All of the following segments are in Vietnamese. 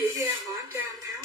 chị khi em bỏ em cho anh tháo.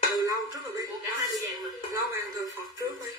Từ lâu trước rồi biết cả hai vàng lo vàng từ phật trước đi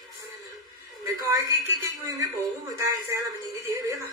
mày coi cái cái cái nguyên cái bộ của người ta làm sao là mình nhìn cái gì biết rồi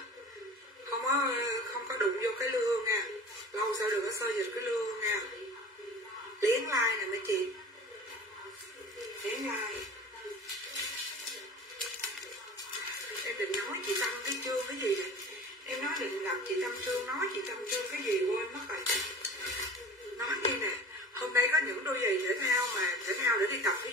không có không có đụng vô cái lương nha. Lâu sao được có sơ dịch cái lương.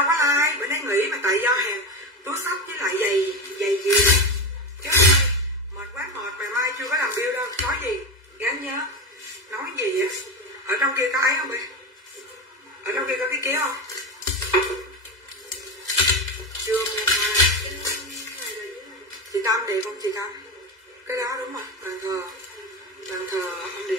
Đâu có ai bữa nay nghỉ mà tại do hàng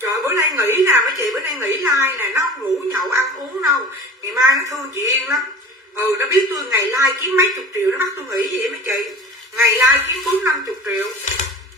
trời, bữa nay nghỉ nè, mấy chị, bữa nay nghỉ like nè, nó không ngủ, nhậu, ăn uống đâu. Ngày mai nó thương chị yên lắm. Ừ nó biết tôi ngày like kiếm mấy chục triệu, nó bắt tôi nghỉ vậy mấy chị. Ngày like kiếm bốn, năm chục triệu.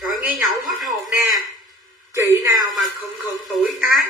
Trời, nghe nhậu hết hồn nè. Chị nào mà khùng khùng tuổi cái.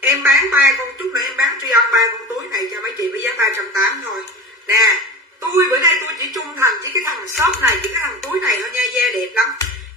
Em bán ba con chút nữa, em bán tri âm ba con túi này cho mấy chị, với giá ba trăm tám thôi. Nè, tôi bữa nay tôi chỉ trung thành chỉ cái thằng shop này chỉ cái thằng túi này thôi nha, da đẹp lắm.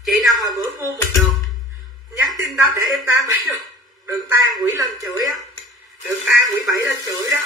Chị nào hồi bữa mua một đợt nhắn tin đó để em tan bảy đừng tan quỷ lên chửi á. Đừng tan quỷ bảy lên chửi đó.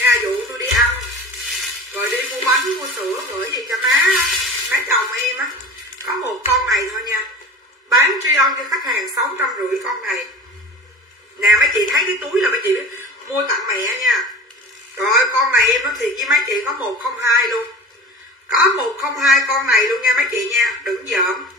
Nha dụ tôi đi ăn, rồi đi mua bánh, mua sữa gửi gì cho má má chồng em á. Có một con này thôi nha. Bán tri ân cho khách hàng sáu trăm rưỡi con này. Nè, mấy chị thấy cái túi là mấy chị biết. Mua tặng mẹ nha. Rồi con này em nói thiệt với mấy chị có 102 luôn. Có 102 con này luôn nha, mấy chị nha. Đừng giỡn.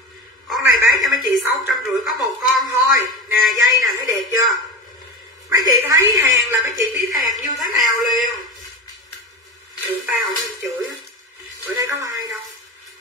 Con này bán cho mấy chị 650 Có một con thôi. Nè, dây nè, thấy đẹp chưa? Mấy chị thấy hàng là mấy chị biết hàng như thế nào liền. Tụi tao không chửi. Bữa nay có like đâu.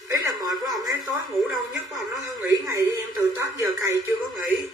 Ý là mệt của ông thấy tối ngủ đâu nhất của ông nó hơn nghỉ ngày đi, em từ Tết giờ cày chưa có nghỉ.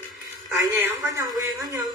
Tại nhà không có nhân viên đó Như.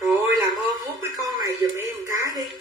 Rồi, làm ơn hút cái con này giùm em một cái đi.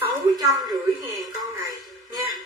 Sáu trăm rưỡi ngàn con này. Nha,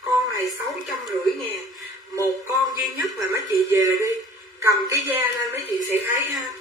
con này sáu trăm rưỡi ngàn một con duy nhất là mấy chị về đi. Cầm cái da lên mấy chị sẽ thấy ha.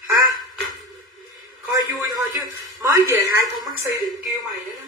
Ha. Coi vui thôi chứ. Mới về hai con maxi định kêu mày đó, đó.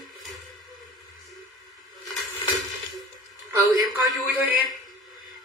Ừ em coi vui thôi em.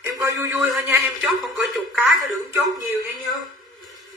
Em coi vui vui thôi nha. Em chốt không cỡ chục cái chứ đừng chốt nhiều nha như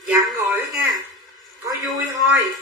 dặn dạ, rồi đó nha. Coi vui thôi.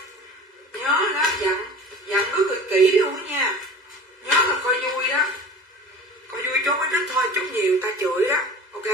Nhớ đó dặn dặn rất là kỹ luôn đó nha. Nhớ là coi vui đó có vui chốt ít ít thôi chốt nhiều, ta chửi đó. Ok,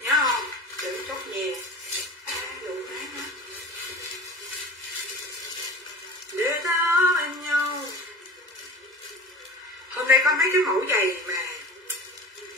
nhớ không? Chửi chốt nhiều. Để ta bên nhau. Hôm nay có mấy cái mẫu giày mà,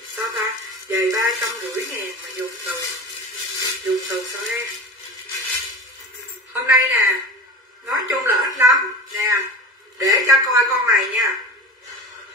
sao ta? Giày ba trăm rưỡi ngàn mà dùng từ dùng từ sao em hôm nay nè, nói chung là ít lắm. Nè, để cho coi con này nha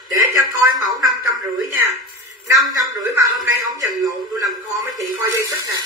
để cho coi mẫu năm trăm rưỡi nha. Năm trăm rưỡi mà hôm nay không dành lộn tôi làm con mấy chị coi dây xích nè.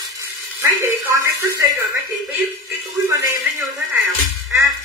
Mấy chị coi cái xích đi rồi mấy chị biết cái túi bên em nó như thế nào. Ha,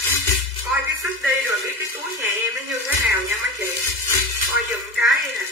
coi cái xích đi rồi biết cái túi nhà em nó như thế nào nha mấy chị. Coi giùm cái nè.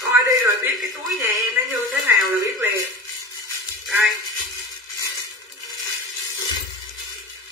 Coi đi rồi biết cái túi nhà em nó như thế nào là biết liền. Đây.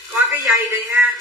Coi cái dây đi ha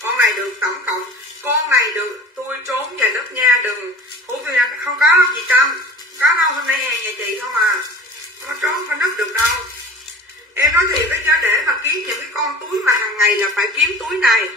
con này được tổng cộng, con này được tôi trốn về đất nha đừng. Hú tôi nha không có gì tâm có đâu, hôm nay hè nhà chị không à. Nó trốn có đất được đâu. Em nói thiệt với chứ, để mà kiếm những cái con túi mà hàng ngày là phải kiếm túi này.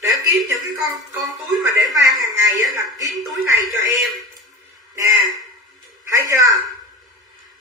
Để kiếm những cái con con túi mà để mang hàng ngày á, là kiếm túi này cho em. Nè, thấy chưa?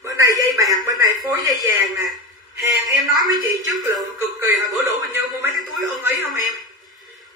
Bên này dây bạc, bên này phối dây vàng nè hàng em nói mấy chị chất lượng cực kỳ. Hồi bữa đổ mình như mua mấy cái túi ưng ý không em?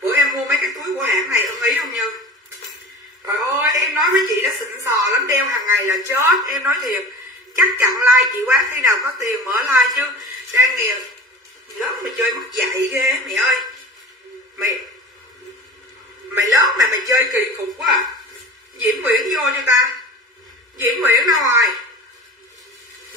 Bữa em mua mấy cái túi của hãng này ưng ý không như trời ơi, em nói mấy chị nó xịn sò lắm, đeo hàng ngày là chết. Em nói thiệt, chắc chặn like chị quá, khi nào có tiền mở like chứ. Đang nghèo lớn mà chơi mất dạy ghê, mẹ ơi. Mày mày lớn mà mày chơi kỳ cục quá. À. diễm nguyễn vô cho ta. Diễm nguyễn đâu rồi?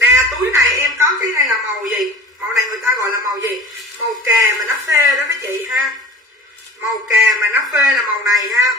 Nè, túi này em có cái này là màu gì? Màu này người ta gọi là màu gì? Màu cà mà nó phê đó mấy chị, ha? Màu cà mà nó phê là màu này, ha?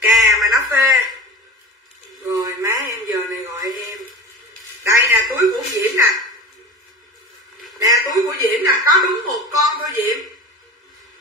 Cà mà nó phê. Rồi, má em giờ này gọi em. Đây nè, túi của diễm nè. Nè, túi của diễm nè, có đúng một con thôi, diễm.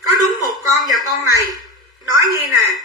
Có đúng một con và con này. Nói nghe nè.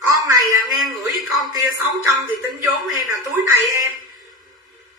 Con này là nghe ngửi con kia 600 thì tính vốn em là túi này em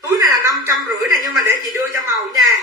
túi này là năm trăm rưỡi nè, nhưng mà để chị đưa cho màu nha.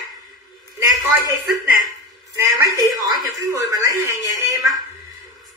Nè, coi dây xích nè. Nè, mấy chị hỏi những cái người mà lấy hàng nhà em á.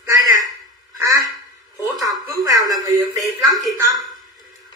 Đây nè. Ha, hổ thọt cứ vào là miệng đẹp lắm chị tâm.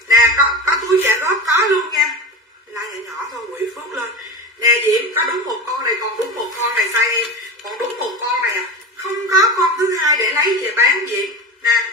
Nè, có có túi trả góp có luôn nha. Là nhỏ nhỏ thôi, quỷ phước lên. Nè diễm có đúng một con này, còn đúng một con này sai em. Còn đúng một con này à. không có con thứ hai để lấy về bán diễm nè,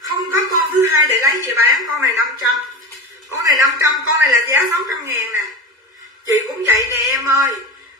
không có con thứ hai để lấy về bán, con này 500 con này 500 con này là giá 600 ngàn nè. Chị cũng vậy nè em ơi.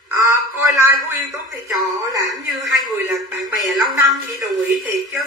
À, coi like của Yên Tuấn thì trò làm như hai người là bạn bè lâu năm đi đồ thiệt chứ.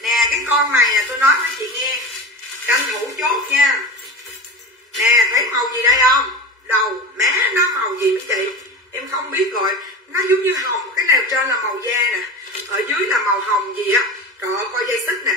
Nè cái con này là tôi nói với chị nghe. Tranh thủ chốt nha. Nè thấy màu gì đây không? Đầu má nó màu gì mấy chị? Em không biết gọi. Nó giống như hồng cái nào trên là màu da nè. Ở dưới là màu hồng gì á. Trời ơi coi dây xích nè.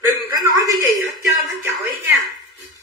Đừng có nói cái gì hết trơn hết chọi nha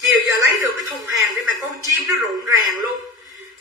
chiều giờ lấy được cái thùng hàng để mà con chim nó rụng ràng luôn.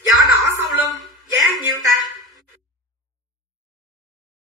Giỏ đỏ sau lưng giá nhiêu ta?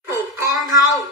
Một con thôi.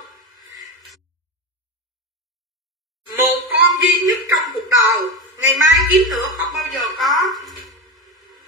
Một con duy nhất trong cuộc đời. Ngày mai kiếm nữa không bao giờ có?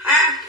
À,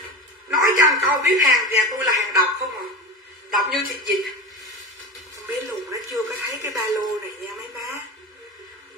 nói cho anh câu biết hàng nhà tôi là hàng độc không à? Độc như thịt vịt. Không biết lùn nó chưa có thấy cái ba lô này nha mấy má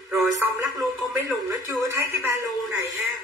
rồi xong lắc luôn, con bé lùn nó chưa có thấy cái ba lô này ha.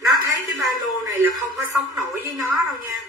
Nó thấy cái ba lô này là không có sống nổi với nó đâu nha.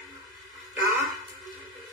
Đó.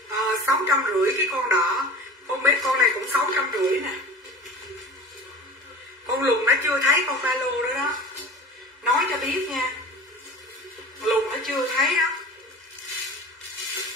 Ờ, sáu trăm rưỡi cái con đỏ. Con bé, con này cũng sáu trăm rưỡi nè. Con lùn nó chưa thấy con ba lô đó đó. Nói cho biết nha. Lùn nó chưa thấy đó.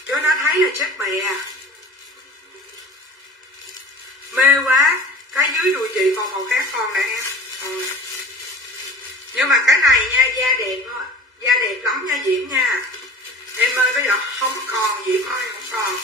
Chứ nó thấy là chết mẹ à. mê quá cái dưới đùi chị còn màu khác con nè em. Ừ. nhưng mà cái này nha da đẹp da đẹp lắm nha diễm nha. Em ơi bây giờ không còn diễm ơi không còn.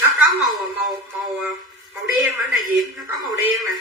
Nó có màu màu màu màu đen nữa nè diễm. Nó có màu đen nè.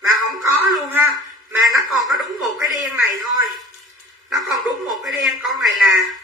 Mà không có luôn ha. Mà nó còn có đúng một cái đen này thôi. Nó còn đúng một cái đen. Con này là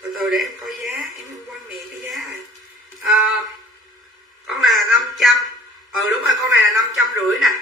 từ từ để em coi giá. Em quên miệng cái giá rồi. À, con là 500 ừ đúng rồi con này là năm trăm rưỡi nè.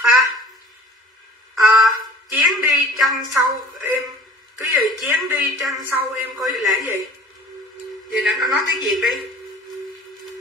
Ha. À, chiến đi trăng sâu em. Cái gì? Chiến đi trăng sâu em có là cái gì? Gì nè nó nói tiếng việt đi?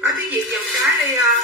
Nói tiếng việt dòng cái đi à.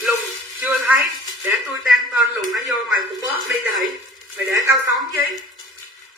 lùng chưa thấy. Để tôi tan tên lùng nó vô mày cũng bớt đi thầy mày để tao sống chứ.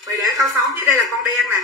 Mày để tao sống chứ đây là con đen nè.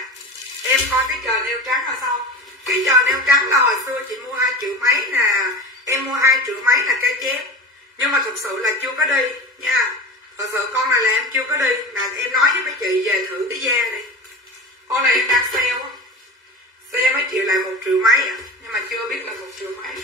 Em coi cái chờ nêu trắng là sao? Cái chờ nêu trắng là hồi xưa chị mua hai triệu mấy nè em mua hai triệu mấy là cái chép. Nhưng mà thực sự là chưa có đi, nha. Thật sự con này là em chưa có đi, mà em nói với mấy chị về thử cái da đi con này em đang sale á. Sale mấy triệu lại một triệu mấy à. nhưng mà chưa biết là một triệu mấy.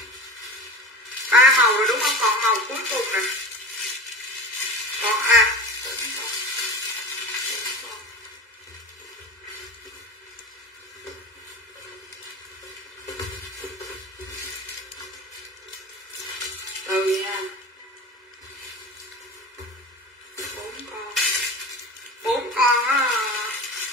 Ba màu rồi đúng không? Còn màu cuối cùng nè. Còn à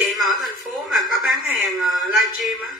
chị mà ở thành phố mà có bán hàng ờ, livestream á.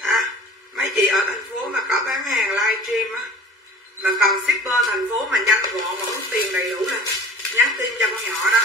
À, mấy chị ở thành phố mà có bán hàng livestream á. Mà còn shipper thành phố mà nhanh gọn mà ứng tiền đầy đủ này, nhắn tin cho con nhỏ đó.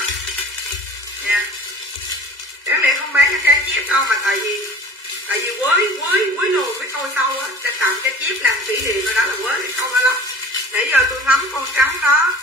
Nha. Đáng lẽ không bán cái chép đâu mà tại vì tại vì quới quới quới lùn với câu sâu á sẽ tặng cái chép làm kỷ niệm rồi đó là quới cái câu đó lắm. Nãy giờ tôi ngắm con trắng đó.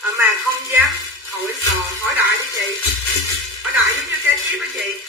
Ờ, mà không dám hỏi sò hỏi đại với chị hỏi đại giống như trang chip á chị.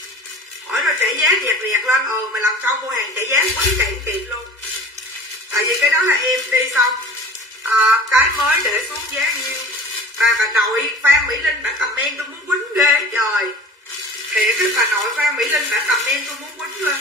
Hỏi rồi chạy giá dẹt dẹt lên. Ừ mà lần sau mua hàng chạy giá quá chạy kịp luôn. Tại vì cái đó là em đi xong à, cái mới để xuống giá nhiêu. Và bà nội phan mỹ linh bà comment tôi muốn quýnh ghê trời. Thiệt cái bà nội phan mỹ linh bà comment tôi muốn quýnh ghê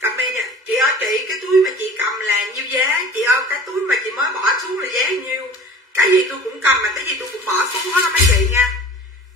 comment nha. Chị ơi chị cái túi mà chị cầm là nhiêu giá? Chị ơi cái túi mà chị mới bỏ xuống là giá nhiêu? Cái gì tôi cũng cầm mà cái gì tôi cũng bỏ xuống hết đó mấy chị nha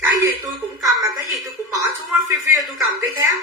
cái gì tôi cũng cầm mà cái gì tôi cũng bỏ xuống á phi phía tôi cầm cái khác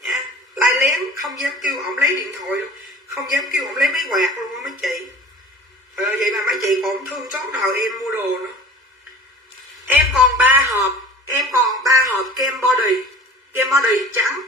nha. Lại lén không dám kêu ổng lấy điện thoại luôn. Không dám kêu ổng lấy máy quạt luôn á mấy chị. Ờ, vậy mà mấy chị còn thương chót đầu em mua đồ nữa. Em còn ba hộp. Em còn ba hộp kem body. Kem body trắng.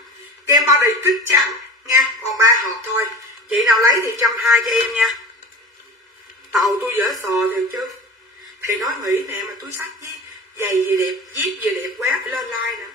Kem body tuyết trắng. Nha còn ba hộp thôi. Chị nào lấy thì trăm hai cho em nha. Tàu tôi dễ sò thiệt chứ. Thì nói nghĩ nè mà túi sách với giày gì đẹp, viết gì đẹp quá, phải lên like nữa.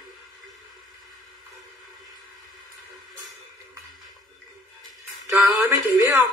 Trời ơi, mấy chị biết không?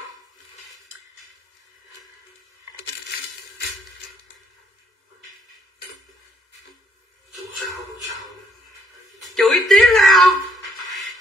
Chửi tiếp thấy không?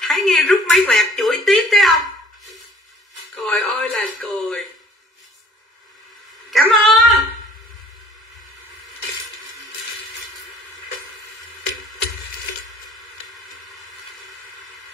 Thấy nghe rút mấy quẹt, chửi tiếp thấy không? Cười ơi là cười. Cảm ơn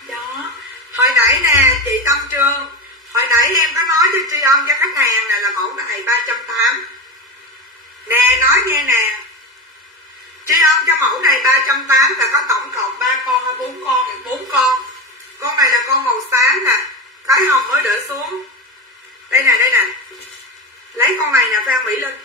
đó hồi nãy nè, chị tâm trương hồi nãy em có nói cho tri ân cho khách hàng này là mẫu này ba trăm tám nè, nói nghe nè. Tri ân cho mẫu này ba trăm tám là có tổng cộng ba con hay bốn con thì bốn con. Con này là con màu xám nè, cái hồng mới đỡ xuống. Đây nè đây nè. Lấy con này nè phan mỹ linh.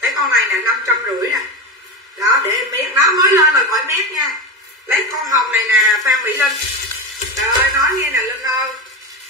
Lấy con này nè, năm trăm rưỡi nè. Đó, để em mét. Nó mới lên rồi, khỏi mét nha. Lấy con hồng này nè phan mỹ linh trời ơi, nói nghe nè, linh ơi.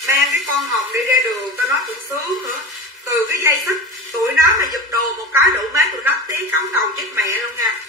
Mang cái con hồng đi ra đường, tao nói cũng sướng nữa. Từ cái dây xích, tụi nó mà giật đồ một cái đủ mấy tụi nó tí cắm đầu chết mẹ luôn nha.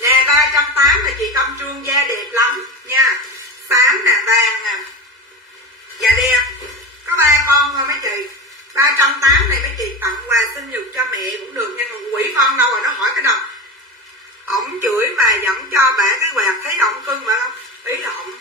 Nè, ba trăm tám là chị công trương da đẹp lắm nha. Xám nè, vàng nè. Dạ Và đen có ba con thôi mấy chị. ba trăm tám này mấy chị tặng quà sinh nhật cho mẹ cũng được nha. Còn quỷ con đâu rồi, nó hỏi cái đồng ổng chửi mà vẫn cho bả cái quạt, thấy ổng cưng mà không? Ý là ổng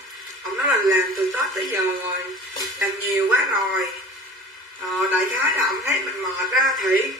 ông nói là làm từ tết tới giờ rồi làm nhiều quá rồi. Ờ, đại khái là ông thấy mình mệt ra thì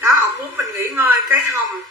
đó ông muốn mình nghỉ ngơi cái hồng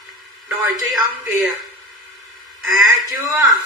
đòi tri ân kìa. À chưa?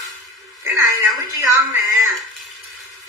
Cái này nè mới tri ân nè.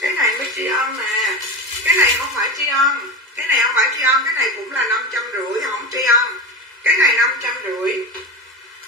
Cái này mới tri ân nè. Cái này không phải tri ân. Cái này không phải tri ân cái này cũng là năm trăm rưỡi không tri ân. Cái này năm trăm rưỡi.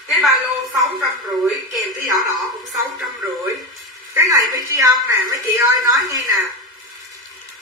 Cái ba lô sáu trăm rưỡi kèm cái vỏ đỏ cũng sáu trăm rưỡi cái này mấy chị ông nè mấy chị ơi, nói nghe nè.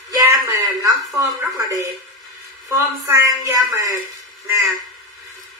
Da mềm lắm phơm rất là đẹp. Phơm sang da mềm, nè.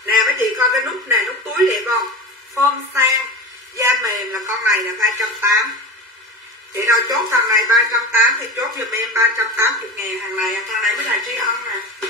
Nè mấy chị coi cái nút nè, nút túi đẹp không? Phơm sang da mềm là con này là ba trăm tám. Chị nào chốt thằng này ba trăm tám thì chốt giùm em ba trăm tám mươi ngàn. Thằng này thằng này mới là tri ân nè.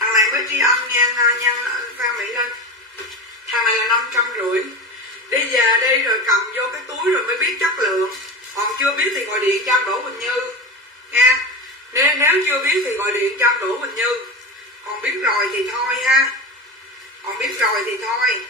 Thằng này mới tri ân nhan nhan phan mỹ lên. Thằng này là năm trăm rưỡi đi về đi rồi cầm vô cái túi rồi mới biết chất lượng. Còn chưa biết thì gọi điện cho anh Đỗ Bình Như. Nha nếu, nếu chưa biết thì gọi điện cho anh Đỗ Bình Như. Còn biết rồi thì thôi ha. Còn biết rồi thì thôi.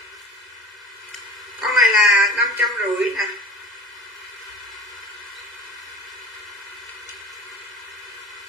Con này là năm trăm rưỡi nè.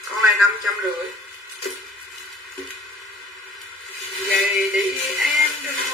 Con này năm trăm rưỡi. Về đi em đừng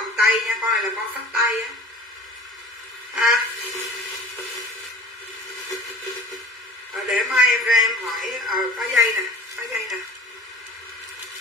là cầm tay nha con này là con sách tay á. À. à, để mai em ra em hỏi à, có dây nè có dây nè.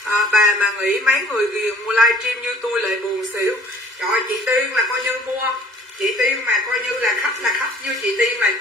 À, bà mà nghĩ mấy người ghiền mua livestream như tôi lại buồn xỉu. Trời chị tiên là coi như mua. Chị tiên mà coi như là khách là khách như chị tiên này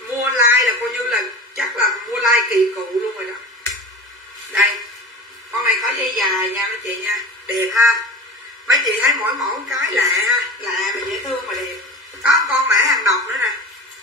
mua like là coi như là chắc là mua like kỳ cựu luôn rồi đó. Đây con này có dây dài nha mấy chị nha. Đẹp ha mấy chị thấy mỗi mẫu cái lạ ha lạ mà dễ thương mà đẹp. Có con mã hàng độc nữa nè.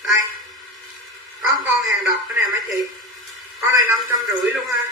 Đây. Có con hàng độc nữa nè, mấy chị. Con này năm trăm rưỡi luôn ha.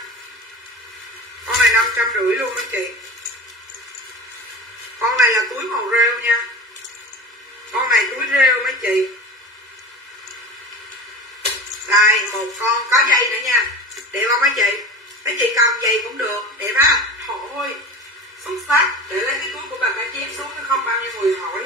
Con này năm trăm rưỡi luôn mấy chị. Con này là túi màu rêu nha. Con này túi rêu mấy chị. Đây, một con có dây nữa nha. Đẹp không mấy chị? Mấy chị cầm dây cũng được, đẹp ha. Thôi xuất phát để lấy cái túi của bà ta chép xuống nó không bao nhiêu người hỏi.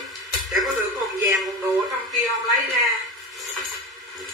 Để có tưởng còn vàng còn đồ ở trong kia không? Lấy ra.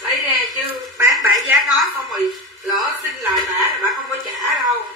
Lấy ra chứ bán bả giá đó xong rồi lỡ xin lại bả là bả không có trả đâu.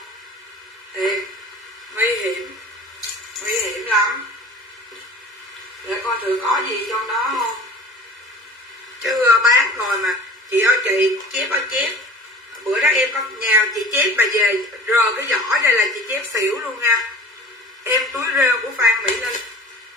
Thì nguy hiểm. Nguy hiểm lắm. Để coi thử có gì trong đó không? Chứ ờ, bán rồi mà. Chị ơi, chị chép ơi, chép. Bữa đó em có nhà chị chép bà về, rờ cái giỏ đây là chị chép xỉu luôn nha em túi rêu của phan mỹ linh.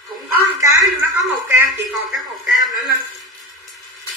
Cũng có một cái nó có màu cam chị còn cái màu cam nữa linh.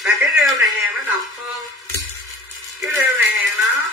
Và cái rêu này hàng nó độc hơn. Cái rêu này hàng nó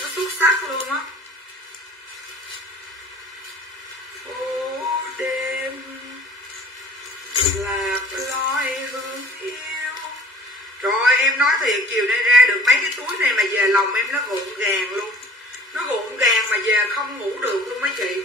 nó xuất sắc luôn á. Phố đêm lạc loi hương yêu. Rồi em nói thiệt, chiều nay ra được mấy cái túi này mà về lòng em nó gọn gàng luôn. Nó gọn gàng mà về không ngủ được luôn mấy chị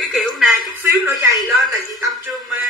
cái kiểu này chút xíu nữa dày lên là chị tâm trương mê.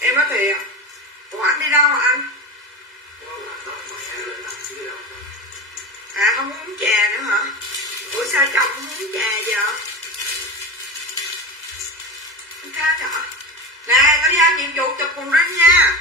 Em nói thiệt. Ủa, anh đi đâu mà anh? À không uống trà nữa hả? Ủa, sao chồng không uống trà giờ không khác hả? Nè có giao nhiệm vụ chụp cùng rinh nha.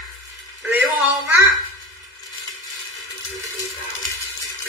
Liệu hồn á.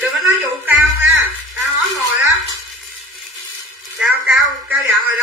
Đừng có nói vụ cao nha. Cao nói rồi á. Cao cao cao dặn rồi.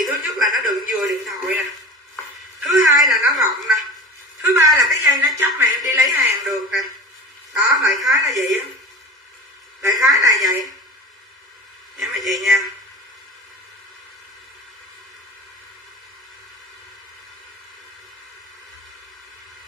Thì thứ nhất là nó đựng vừa điện thoại nè thứ hai là nó rộng nè. Thứ ba là cái dây nó chắc mà em đi lấy hàng được nè. Đó, đại khái là vậy á. Đại khái là vậy. Nha mà chị nha.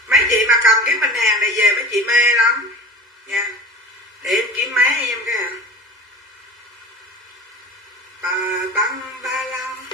Mấy chị mà cầm cái mình hàng này về mấy chị mê lắm. Nha. Để em kiếm má em cái à bà băng ba lăng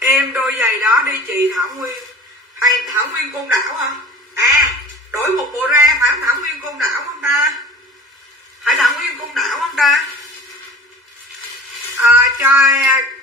em đôi giày đó đi chị thảo nguyên. Hay thảo nguyên côn đảo hả? À đổi một bộ ra phải thảo nguyên côn đảo không ta? Phải thảo nguyên côn đảo không ta? À, cho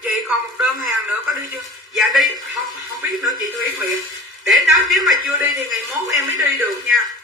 chị còn một đơn hàng nữa có đi chưa? Dạ đi không không biết nữa chị thúy nguyện để nói nếu mà chưa đi thì ngày mốt em mới đi được nha.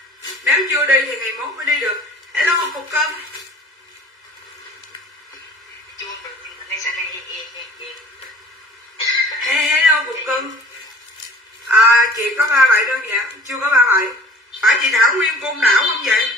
Nếu chưa đi thì ngày mốt mới đi được. Hello cục cân hello cục cưng. À, chị có ba bảy đơn dạ chưa có ba bảy phải chị thảo nguyên côn đảo không vậy?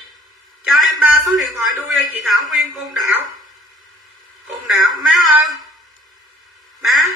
Cho em ba số điện thoại đuôi ơi chị thảo nguyên côn đảo. Côn đảo má ơi. Má.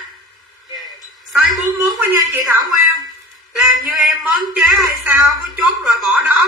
Size 41 quá nha chị thảo nguyên. Làm như em mến chế hay sao cứ chốt rồi bỏ đó.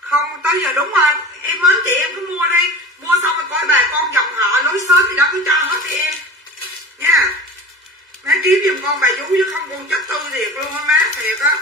Không tới giờ đúng rồi em mến chị em cứ mua đi. Mua xong rồi coi bà con dòng họ, lối xóm gì đó cứ cho hết đi em. Nha. Má kiếm giùm con bà vú chứ không con chất tư thiệt luôn á, má thiệt á.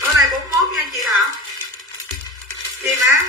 Bữa này 41 nha, chị hả? chị má?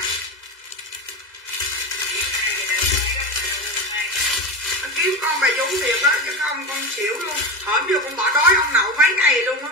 Kiếm con bà dũng thiệt á, chứ không con xỉu luôn. Hổm vô con bỏ đói ông nậu mấy ngày luôn á.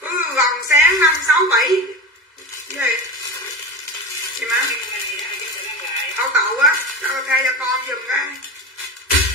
Cứ gần sáng năm, sáu, bảy gì? Gì má. Ông cậu á cho thay cho con giùm cái.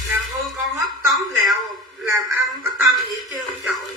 Làm hư con hết tóm lẹo làm ăn không có tâm gì chứ không trời.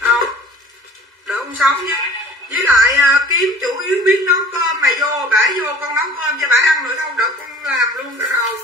Không. Đỡ con sống chứ với lại à, kiếm chủ yếu biết nấu cơm mà vô bả vô con nấu cơm cho bả ăn nữa không? Đỡ con làm luôn cái đầu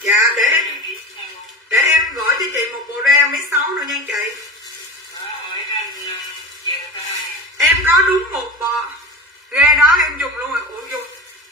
dạ để em để em gọi cho chị một bộ reo mấy sáu nữa nha chị em có đúng một bộ ghe đó em dùng luôn rồi. Ủa, dùng.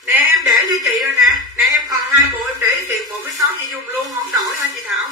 Nè, em để cho chị rồi nè. Nè, em còn hai bộ em để tiền bộ mấy sáu chị dùng luôn, không đổi hả chị thảo.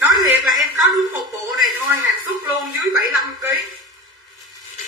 Nói thiệt là em có đúng một bộ này thôi, hàng xuất luôn, dưới 75 kg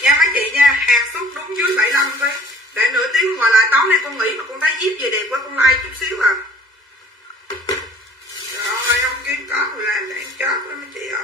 nha mấy chị nha, hàng xuất đúng dưới 75 kg để nửa tiếng ngoài lại tối nay con nghĩ mà con thấy zip gì đẹp quá, con like chút xíu à. Trời ơi không kiếm có người làm để em chết với mấy chị ạ.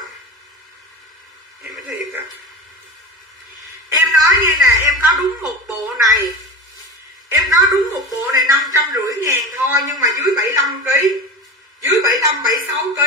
Em mới thiệt à em nói nghe nè, em có đúng một bộ này. Em có đúng một bộ này năm trăm rưỡi ngàn thôi, nhưng mà dưới 75 kg dưới 75 76 kg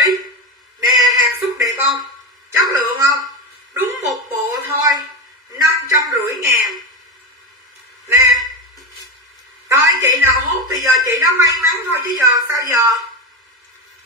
nè, hàng xuất đẹp không? Chất lượng không? Đúng một bộ thôi, năm trăm rưỡi ngàn. Nè. Rồi chị nào hút thì giờ chị đó may mắn thôi chứ giờ sao giờ?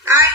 Đây.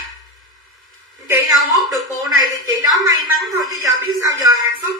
Chị nào hút được bộ này thì chị đó may mắn thôi chứ giờ biết sao giờ hàng xuất.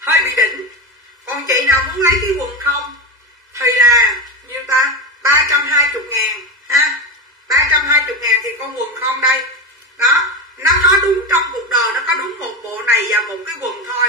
Hơi bị đỉnh còn chị nào muốn lấy cái quần không? Thì là, nhiêu ta? 320 ngàn, ha? 320 ngàn thì con quần không đây? Đó, nó có đúng trong cuộc đời, nó có đúng một bộ này và một cái quần thôi.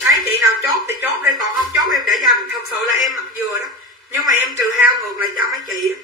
Đấy, chị nào chốt thì chốt đi, còn không chốt em để dành. Thật sự là em mặc vừa đó. Nhưng mà em trừ hao ngược lại cho mấy chị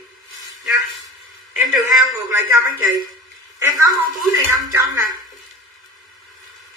nha. Em trừ hao ngược lại cho mấy chị em có con túi này 500 nè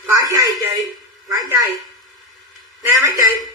vải dày chị vải dày nè mấy chị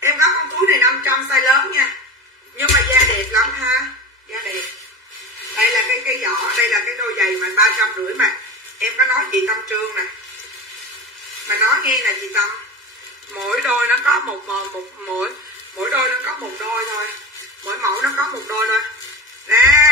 em có con túi này 500 size lớn nha nhưng mà da đẹp lắm ha da đẹp đây là cái cái giỏ đây là cái đôi giày mà ba trăm rưỡi mà em có nói chị tâm trương nè mà nói nghe nè chị tâm mỗi đôi nó có một một, một mỗi mỗi đôi nó có một đôi thôi mỗi mẫu nó có một đôi thôi nè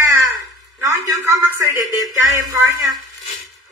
nói chứ có bác sĩ đẹp đẹp cho em coi nha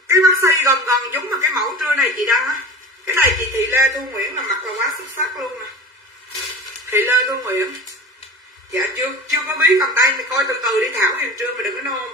cái bác sĩ gần gần giống mà cái mẫu trưa này chị đăng á cái này chị thị lê thu nguyễn là mặc là quá xuất sắc luôn nè thị lê nguyễn dạ chưa chưa có biết còn tay mày coi từ từ đi thảo hiền trương mà đừng có nôn.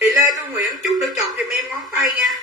Thì lê thu nguyễn chút được chọn giùm em ngón tay nha.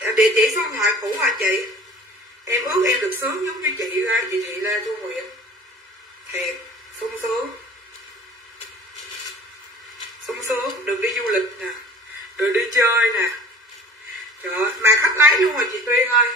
Dạ, địa chỉ số điện thoại cũ hả chị? Em ước em được sướng giống như chị ra chị thị lê thu nguyễn. Thiệt sung sướng. Sung sướng được đi du lịch nè được đi chơi nè. Trời ơi, mà khách lấy luôn rồi chị tuyên ơi.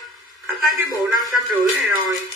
Khách lấy cái bộ năm trăm rưỡi này rồi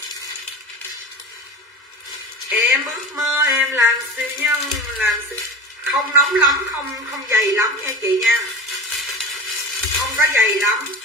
em ước mơ em làm siêu nhân, làm siêu... không nóng lắm, không không dày lắm nha chị nha. Không có dày lắm.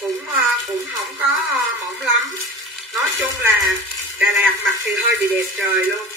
Cũng ờ, cũng không có ờ, mỏng lắm. Nói chung là Đà Lạt mặc thì hơi bị đẹp trời luôn.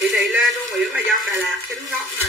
Chị thị Lê luôn Nguyễn là dân Đà Lạt chính gốc nè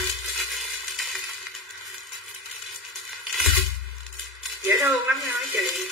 dễ thương lắm nha mấy chị.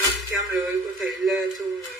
Năm trăm rưỡi của thị Lê Thu Nguyễn.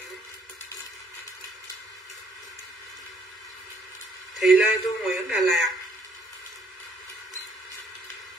Thị Lê Thu Nguyễn Đà Lạt.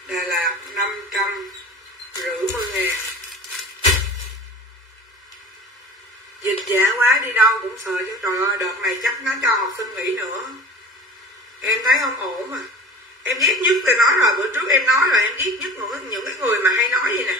Đà Lạt năm trăm rưỡi mươi ngàn. Dịch giả quá đi đâu cũng sợ chứ. Trời ơi đợt này chắc nó cho học sinh nghỉ nữa. Em thấy không ổn mà em ghét nhất tôi nói rồi bữa trước em nói rồi em ghét nhất những, những cái người mà hay nói gì nè.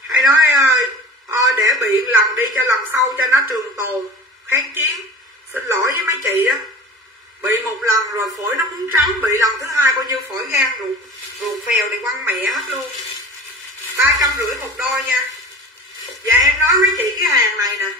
Hay nói ờ, ờ để biện lần đi cho lần sau cho nó trường tồn. Kháng chiến. Xin lỗi với mấy chị đó bị một lần rồi phổi nó cũng trắng bị lần thứ hai coi như phổi gan ruột ruột phèo này quăng mẹ hết luôn. Ba trăm rưỡi một đôi nha. Và em nói mấy chị cái hàng này nè.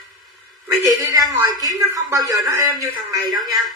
Mấy chị đi ra ngoài kiếm nó không bao giờ nó êm như thằng này đâu nha.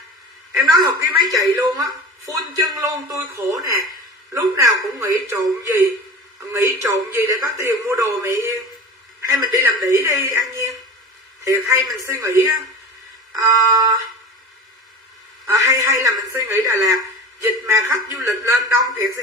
Em nói thật với mấy chị luôn á phun chân luôn tôi khổ nè. Lúc nào cũng nghĩ trộn gì nghĩ trộn gì để có tiền mua đồ mẹ yêu. Hay mình đi làm đỉ đi ăn nhiên. Thiệt hay mình suy nghĩ á. À, à, hay hay là mình suy nghĩ Đà Lạt. Dịch mà khách du lịch lên đông thiệt gì?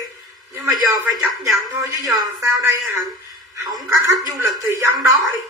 Nhưng mà giờ phải chấp nhận thôi chứ giờ sao đây hạnh không có khách du lịch thì dân đói.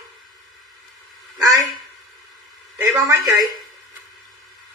Đây. Đẹp không mấy chị?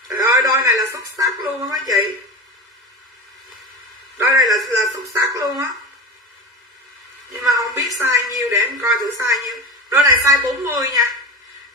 Trời ơi đôi này là xuất sắc luôn á mấy chị. Đôi này là là xuất sắc luôn á. Nhưng mà không biết size nhiêu để em coi thử size nhiêu. Đôi này size 40 nha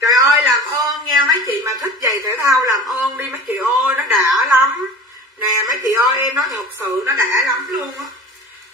trời ơi, làm ơn nha, mấy chị mà thích giày thể thao làm ơn đi, mấy chị ơi, nó đã lắm. Nè, mấy chị ơi, em nói thật sự, nó đã lắm luôn á.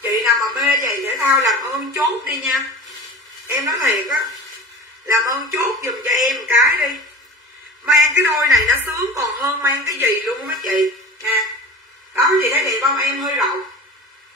Chị nào mà mê giày thể thao làm ơn chốt đi nha. Em nói thiệt á, làm ơn chốt giùm cho em một cái đi. Mang cái đôi này nó sướng còn hơn mang cái gì luôn mấy chị. Nha đó, chị thấy đẹp không? Em hơi rộng.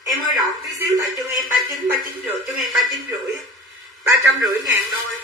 Em hơi rộng tí xíu, tại chân em ba chín ba chín rưỡi chân em ba chín rưỡi ba trăm rưỡi ngàn đôi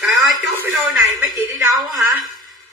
trời ơi, chốt cái đôi này mấy chị đi đâu hả?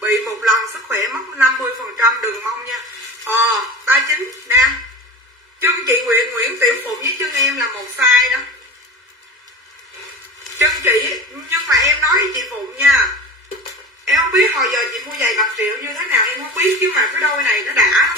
Bị một lần sức khỏe mất 50 phần trăm đừng mong nha. Ờ ba chín, nè. Chân chị Nguyễn Nguyễn Tiểu Phụng với chân em là một size đó. Chân chị, nhưng mà em nói với chị Phụng nha. Em không biết hồi giờ chị mua giày bạc triệu như thế nào, em không biết, chứ mà cái đôi này nó đã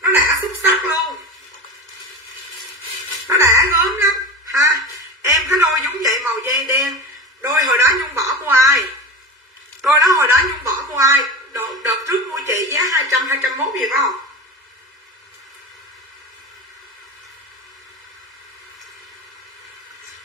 nó đã xuất sắc luôn. Nó đã gớm lắm. Ha, em cái đôi giống vậy màu dây đen đôi hồi đó nhung bỏ mua ai? Đôi đó hồi đó nhung bỏ mua ai? Đợt, đợt trước mua chị giá 200 201 gì phải không?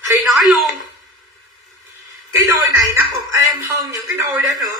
Thì nói luôn cái đôi này nó còn êm hơn những cái đôi đó nữa.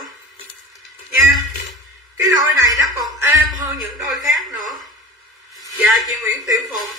Nha cái đôi này nó còn êm hơn những đôi khác nữa. Dạ chị Nguyễn Tiểu Phụng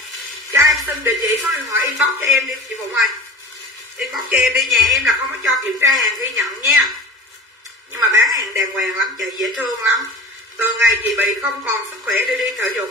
cho em xin địa chỉ số điện thoại inbox cho em đi chị Phụng ơi inbox cho em đi nhà em là không có cho kiểm tra hàng ghi nhận nha. Nhưng mà bán hàng đàng hoàng lắm chị dễ thương lắm. Từ ngày chị bị không còn sức khỏe để đi thể dục.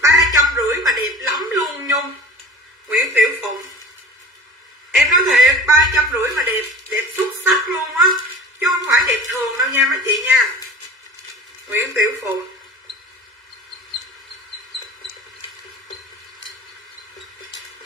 Ba trăm rưỡi mà đẹp lắm luôn, nhung. Nguyễn Tiểu Phụng. Em nói thiệt, ba trăm rưỡi mà đẹp đẹp xuất sắc luôn á. Chứ không phải đẹp thường đâu nha, mấy chị nha. Nguyễn Tiểu Phụng.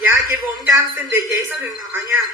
Dạ chị Phụng, cho em xin địa chỉ số điện thoại nha.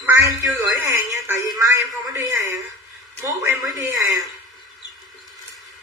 Mai em chưa gửi hàng nha, Tại vì mai em không có đi hàng. Mốt em mới đi hàng.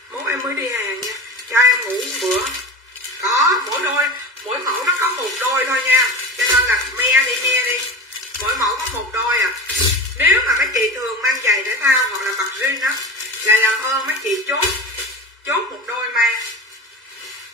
Mốt em mới đi hàng nha. Cho em ngủ một bữa. Có, mỗi đôi, Mỗi mẫu nó có một đôi thôi nha. Cho nên là me đi me đi. Mỗi mẫu có một đôi à. Nếu mà mấy chị thường mang giày thể thao Hoặc là mặc riêng đó Là làm ơn mấy chị chốt Chốt một đôi mang.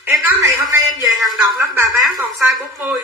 Em nói ngày hôm nay em về hàng độc lắm, Bà bán còn size 40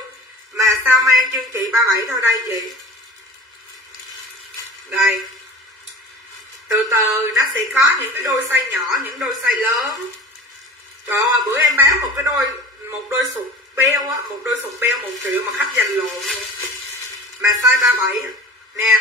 Mà sao mang chân chị 37 thôi đây chị? Đây. Từ từ, nó sẽ có những cái đôi size nhỏ, Những đôi size lớn. Trời ơi, bữa em bán một cái đôi, Một đôi sụt beo á, Một đôi sụt beo một triệu mà khách giành lộn luôn. Mà size 37 Nè,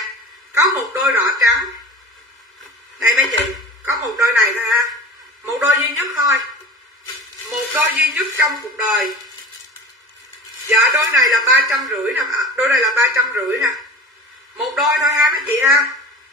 Có một đôi đỏ trắng. Đây mấy chị, Có một đôi này thôi ha. Một đôi duy nhất thôi một đôi duy nhất trong cuộc đời. Dạ đôi này là ba trăm rưỡi nè à, đôi này là ba trăm rưỡi nè. Một đôi thôi ha, mấy chị ha.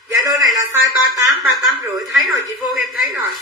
Dạ đôi này là size ba tám ba tám rưỡi. Thấy rồi, chị vô em thấy rồi.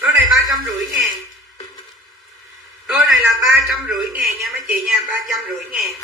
Đôi này ba trăm rưỡi ngàn. Đôi này là ba trăm rưỡi ngàn nha mấy chị nha, ba trăm rưỡi ngàn.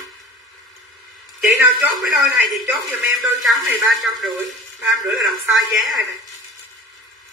Chị nào chốt cái đôi này thì chốt giùm em đôi trắng này ba trăm rưỡi. Ba trăm rưỡi là làm sai giá rồi nè.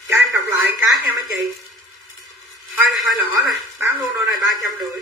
Cho em đọc lại cái nha mấy chị hơi hơi lỗ này bán luôn đôi này ba trăm rưỡi.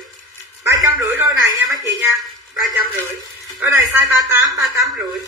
ba trăm rưỡi đôi này nha mấy chị nha, ba trăm rưỡi. Đôi này size ba tám ba tám rưỡi.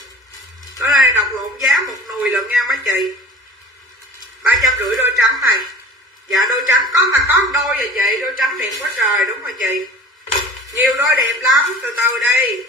Đôi này đọc lộn giá một nùi lận nha mấy chị. ba trăm rưỡi đôi trắng này. Dạ đôi trắng có mà có đôi vậy chị, đôi trắng đẹp quá trời, đúng rồi chị. Nhiều đôi đẹp lắm, từ từ đi.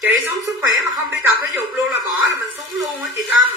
Chị xuống sức khỏe mà không đi tập thể dục luôn là bỏ là mình xuống luôn á chị tâm.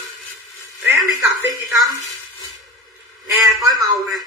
Ráng đi tập đi chị tâm. Nè, coi màu nè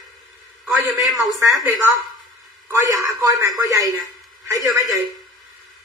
coi giùm em màu xám đẹp không coi dạ coi mà coi giày nè. Thấy chưa mấy chị?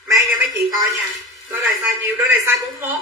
Mang cho mấy chị coi nha. Đôi này size nhiều, đôi này size 41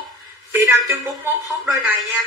chị nào chân 41 hốt đôi này nha.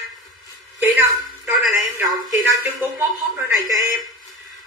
Chị nào, đôi này là em rộng chị nào chân 41 hốt đôi này cho em.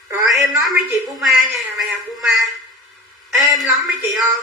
Rồi em nói mấy chị Puma nha, hàng này hàng Puma. Êm lắm mấy chị ơi.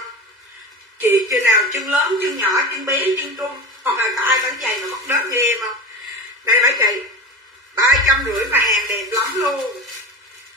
Chị chưa nào chân lớn, chân nhỏ, chân bé, chân trung. Hoặc là có ai bán giày mà mất đớt như em không? Đây mấy chị, ba trăm rưỡi mà hàng đẹp lắm luôn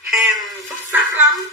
hàng xuất sắc lắm.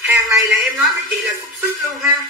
Hàng này là em nói với chị là xuất sắc luôn ha.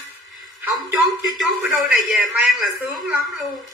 Không chốt chứ chốt cái đôi này về mang là sướng lắm luôn.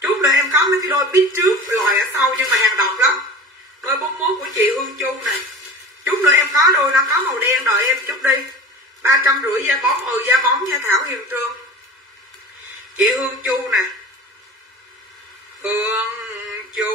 Chút nữa em có mấy cái đôi biết trước, loại ở sau nhưng mà hàng độc lắm. Đôi 41 của chị Hương Chu này chút nữa em có đôi nó có màu đen đợi em chút đi. Ba trăm rưỡi da bóng ừ da bóng nha Thảo Hiền Trương. Chị Hương Chu nè. Hương Chu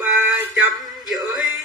ba trăm rưỡi.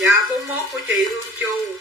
Dạ, 41 của chị Hương Chu.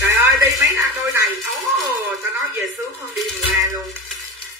Trời ơi, đi mấy năm đôi này. Ồ, tao nói về sướng hơn đi ngoài luôn.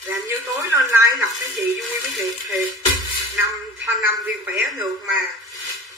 Làm như tối lên like gặp cái chị vui với chị thiệt. Nằm thanh nằm thì khỏe được mà.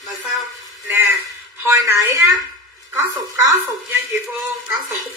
Mà sao? Nè, hồi nãy á, Có sụt có sụt nha chị Phương, Có sụt.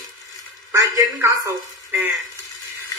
Ba chín có sụt. Nè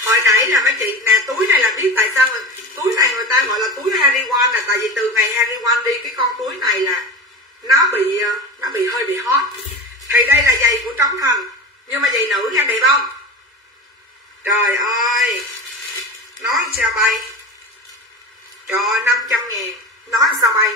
hồi nãy là mấy chị nè túi này là biết tại sao người, túi này người ta gọi là túi Harry One là tại vì từ ngày Harry One đi cái con túi này là nó bị ờ, nó bị hơi bị hot. Thì đây là giày của Trống Thành nhưng mà giày nữ nha đẹp không? Trời ơi! Nói sao bay? Trời ơi 500 ngàn. Nói sao bay?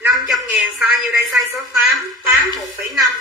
500 ngàn size như đây size số 8 8 1,5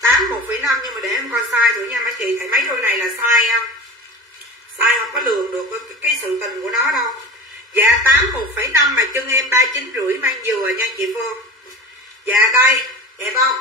8 1,5 nhưng mà để em coi size thử nha mấy chị. Thấy mấy đôi này là size ờ, um, không có lường được cái, cái sự tình của nó đâu. Dạ 8 1,5 mà chân em 39 rưỡi mang dừa nha chị Phương. Dạ đây đẹp không.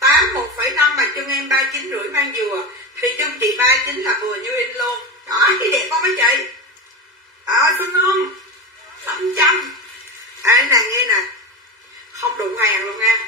8 1,5 mà chân em 39 rưỡi mang dừa thì chân chị 39 là vừa như in luôn. Đó cái đẹp không mấy chị. Ờ xinh không 500 à nè nghe nè. Không đụng hàng luôn nha.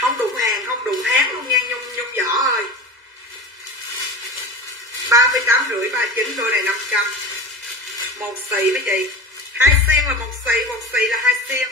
Không đụng hàng không đụng háng luôn nha nhung nhung vỏ ơi. 38 rưỡi 39 đôi này 500 một xì mấy chị. Hai xiên là một xì một xì là hai xiên.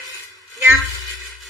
Nha.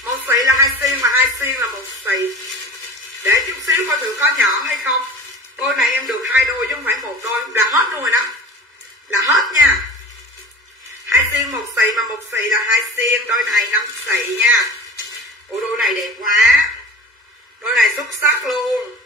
Một xì là hai xiên mà hai xiên là một xì. Để chút xíu coi thử có nhỏ hay không. Đôi này em được hai đôi chứ không phải một đôi. Là hết luôn rồi đó. Là hết nha. Hai xiên một xì mà một xì là hai xiên. Đôi này năm xì nha. Ủa, đôi này đẹp quá. Đôi này xuất sắc luôn.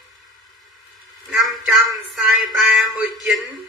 500 size 39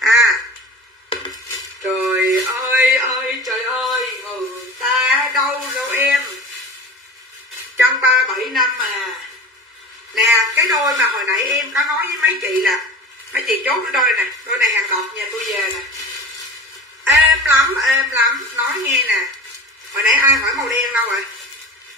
À Trời ơi ơi, trời ơi, Người ta đâu đâu em. Trăm ba, bảy năm mà. Nè, cái đôi mà hồi nãy em có nói với mấy chị là, Mấy chị chốt cái đôi này Đôi này hàng đọc nhà tôi về nè. Êm lắm êm lắm, Nói nghe nè. Hồi nãy ai hỏi màu đen đâu rồi?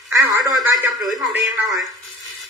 Ai hỏi đôi ba trăm rưỡi màu đen đâu rồi?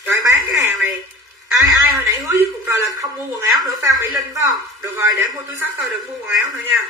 Trời, bán cái hàng này Ai ai hồi nãy hứa với cuộc đời là không mua quần áo nữa Phan Mỹ Linh, phải không? Được rồi, để mua túi sách thôi, đừng mua quần áo nữa nha.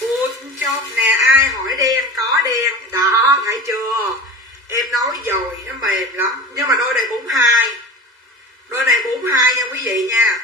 Ủa chốt nè, ai hỏi đen có đen Đó, thấy chưa? Em nói rồi nó mềm lắm. Nhưng mà đôi này 42 Đôi này 42 nha quý vị nha.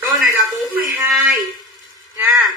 Đôi này là 42 Nha.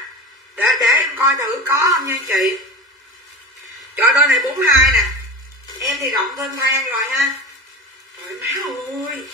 Để để em coi thử có không nha chị. Trời đôi này 42 nè. Em thì rộng thêm thang rồi ha ơi má ơi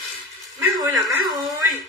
Má ơi là má ơi.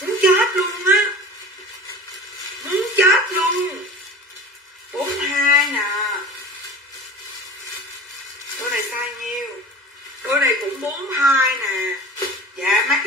Muốn chết luôn á. Muốn chết luôn. 42 nè. Đôi này sai nhiêu? Đôi này cũng 42 nè. Dạ mấy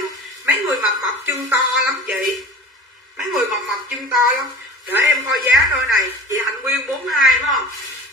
mấy người mập mập chân to lắm chị. Mấy người mập mập chân to lắm. Để em coi giá đôi này. Chị hạnh nguyên 42 phải không?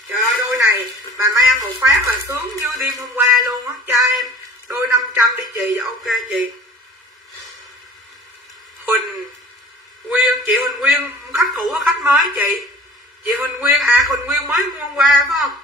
Trời ơi, đôi này bà mang một phát là sướng như đêm hôm qua luôn á. Cho em đôi 500 đi chị dạ, ok chị. Huỳnh Nguyên, chị Huỳnh Nguyên, khách cũ khách mới chị. Chị Huỳnh Nguyên à Huỳnh Nguyên mới mua hôm qua, phải không?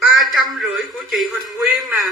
Ba trăm rưỡi của chị Huỳnh Nguyên nè.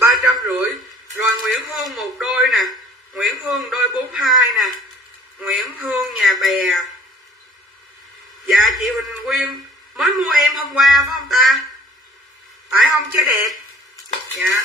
Ba trăm rưỡi. Rồi Nguyễn Hương một đôi nè. Nguyễn Hương đôi 42 nè. Nguyễn Hương nhà bè. Dạ chị Huỳnh Quyên Mới mua em hôm qua, phải không ta? Phải không, chứ đẹp? Dạ.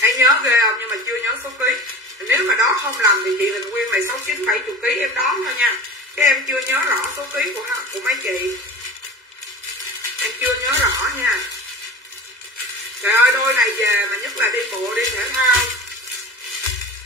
Hãy nhớ ghê không? Nhưng mà chưa nhớ số ký. Nếu mà đó không làm thì chị Huỳnh Quyên này 69 70 ký em đón thôi nha. Chứ em chưa nhớ rõ số ký của của mấy chị. Em chưa nhớ rõ nha. Trời ơi, đôi này về mà nhất là đi bộ đi thể thao.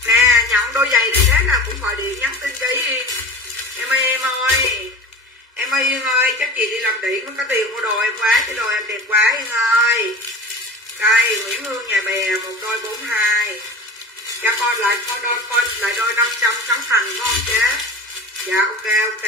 Nè, nhận đôi giày này thế nào cũng gọi điện nhắn tin cho Yên em ơi em ơi. Em ơi, Yên ơi, chắc chị đi làm điện mới có tiền mua đồ em quá. Chứ đồ em đẹp quá, Yên ơi đây, Nguyễn Hương, nhà bè, một đôi 42 cho con lại, con đôi, con lại đôi 500 trống thành phải không chế. Dạ ok ok.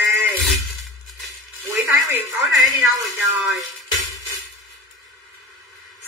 Nguyễn Thái Huyền, tối nay đi đâu rồi trời?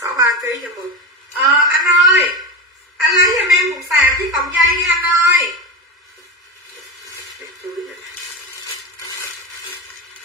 63 kg cho mừng. Ờ anh ơi! Anh lấy cho em một sạc chiếc cọng dây đi, anh ơi!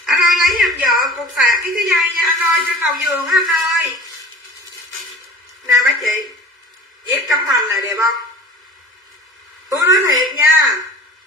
Anh ơi, lấy em vợ cục sạc cái cái dây nha, anh ơi, trên đầu giường anh ơi! Nè mấy chị? Dép trống thành này đẹp không? Tôi nói thiệt nha,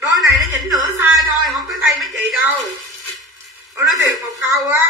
đôi này nó nhỉnh nửa sai thôi, không tới tay mấy chị đâu. Tôi nói thiệt một câu á.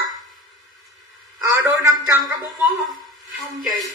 Ờ đôi 500 có 41 không? Không chị.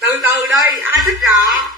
Từ từ đây ai thích rõ?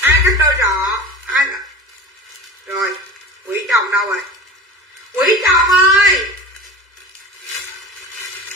Ai thích đôi rõ? Ai rồi, quỷ chồng đâu rồi? Quỷ chồng ơi!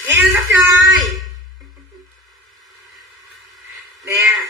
Nghe hết trai nè.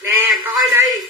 Nè, coi đi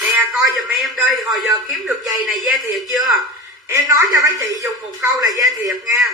nè, coi giùm em đi hồi giờ kiếm được giày này da thiệt chưa? Em nói cho mấy chị dùng một câu là da thiệt nha.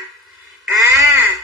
À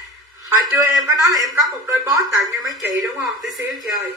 hồi trưa em có nói là em có một đôi bót tặng cho mấy chị, đúng không? Tí xíu chơi.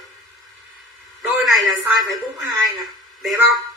Đôi này là size phải 42 nè đẹp không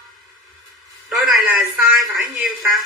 đôi này là size phải nhiêu ta?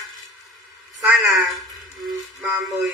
Size là ừ, mà 10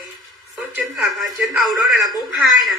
số 9 là phải 9 ừ đôi này là 42 nè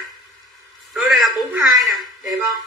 đôi này là 42 nè đẹp không?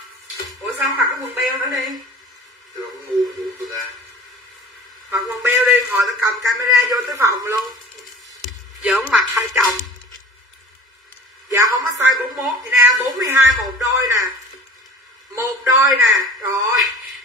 Ủa sao mặc cái quần beo nữa đi? Mặc quần beo đi hồi nó cầm camera vô tới phòng luôn. Giỡn mặt hai chồng. Dạ không có size 41 thì nè 42 một đôi nè. Một đôi nè. Rồi.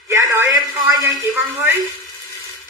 Dạ đợi em coi nha chị Văn Thúy.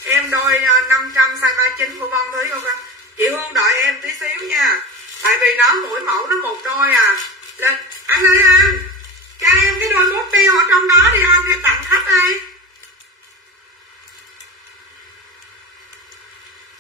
Em đôi 500 size 39 của Văn Thúy không chị Hương đợi em tí xíu nha. Tại vì nó mỗi mẫu nó một đôi à lên anh anh cho em cái đôi bốt tiêu ở trong đó đi anh em tặng khách đây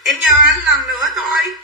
em nhờ anh lần nữa thôi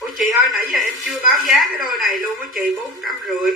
Ủa chị ơi, nãy giờ em chưa báo giá cái đôi này luôn á chị, bốn trăm rưỡi.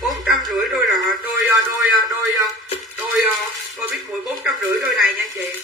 Bốn trăm rưỡi đôi rồi đôi đôi đôi đôi đôi đôi biết mùi bốn trăm rưỡi đôi này nha chị.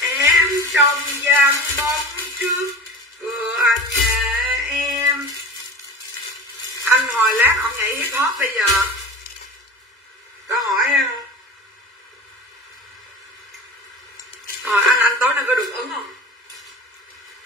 Em trong gian bóng trước cửa nhà em. Anh hồi lát, ông nhảy hip hop bây giờ có hỏi không rồi anh anh tối nay có được ứng không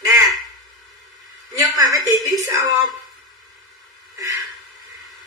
nè nhưng mà mấy chị biết sao không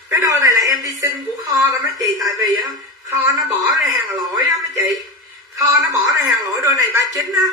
cái đôi này là em đi xin của kho đó mấy chị tại vì á kho nó bỏ ra hàng lỗi á mấy chị kho nó bỏ ra hàng lỗi đôi này 39 á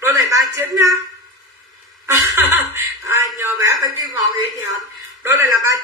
đôi này 39 á à, nhờ vẽ phải kêu ngọt vậy chị hạnh đôi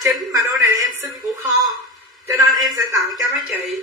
này là 39 mà đôi này là em xin của kho cho nên em sẽ tặng cho mấy chị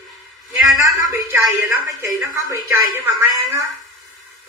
nha nó nó bị chày rồi đó mấy chị nó có bị chày nhưng mà mang á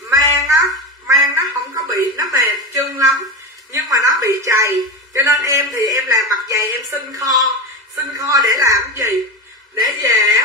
mang á mang nó không có bị nó mềm chân lắm nhưng mà nó bị chày cho nên em thì em làm mặt dày em xin kho xin kho để làm cái gì để về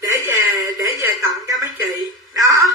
để về để về tặng cho mấy chị đó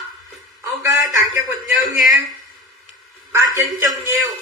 ok tặng cho quỳnh như nha ba chín chân nhiều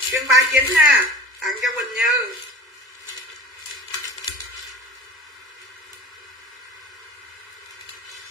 chân ba chín ha tặng cho quỳnh như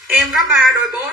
em có ba đôi bốt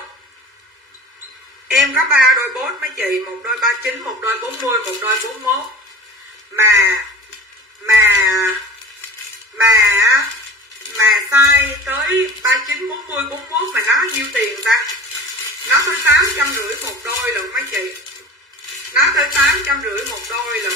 em có ba đôi bốt mấy chị một đôi ba chín một đôi bốn mươi một đôi bốn mốt mà mà mà mà size tới ba chín bốn mươi bốn mốt mà nó nhiêu tiền ta nó tới tám trăm rưỡi một đôi lận mấy chị nó tới tám trăm rưỡi một đôi lận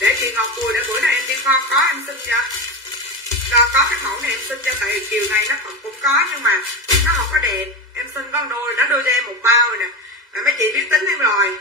để chị ngọc bùi để bữa nay em đi con có em xin cho đó, có cái mẫu này em xin cho tại chiều này nó cũng, cũng có nhưng mà nó không có đẹp em xin con đôi nó đưa cho em một bao rồi nè mà mấy chị biết tính em rồi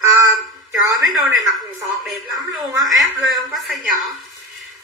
à, trời mấy đôi này mặc quần sọt đẹp lắm luôn á ép lên không có size nhỏ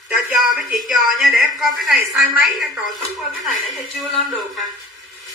cho cho mấy chị cho nha để em coi cái này size mấy em rồi tốt qua cái này nãy giờ chưa lên được mà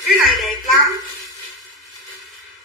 cái này đẹp lắm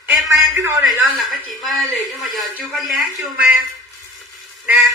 em mang cái đôi này lên là mấy chị mê liền nhưng mà giờ chưa có giá chưa mang nè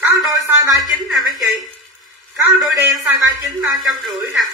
có đôi size 39 nè mấy chị có đôi đen size 39 350 nè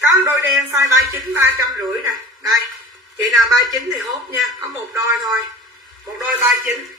có đôi Ba chín ba 39 350 nè. Đây, chị nào 39 thì hốt nha, có một đôi thôi. Một đôi 39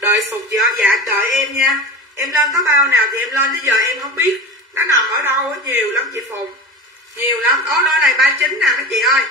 đợi phục giờ dạ đợi em nha. Em lên có bao nào thì em lên, chứ giờ em không biết. Nó nằm ở đâu nhiều lắm chị Phùng. Nhiều lắm. Đó đôi này 39 nè, mấy chị ơi.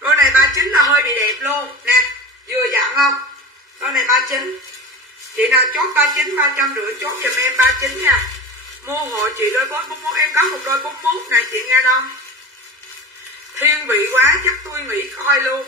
Đôi này 39 là hơi bị đẹp luôn. Nè, vừa dặn không? Đôi này 39 chị nào chốt 39 350 chốt giùm em 39 nha mua hộ chị đôi 441 em có một đôi 41 nè chị nghe không thiên vị quá, chắc tôi nghĩ coi luôn.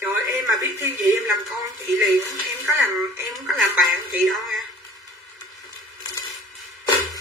Trời em mà biết thiên vị em làm con chị liền, em có làm, em có làm bạn chị đâu nha.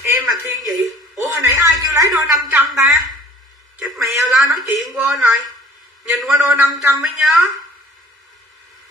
Em mà thiên vị, ủa, hồi nãy ai kêu lấy đôi 500 ta? Chết mèo, la nói chuyện quên rồi. Nhìn qua đôi 500 mới nhớ.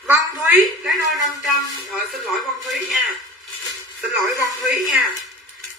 Văn Thúy lấy đôi 500 rồi, xin lỗi Văn Thúy nha. Xin lỗi Văn Thúy nha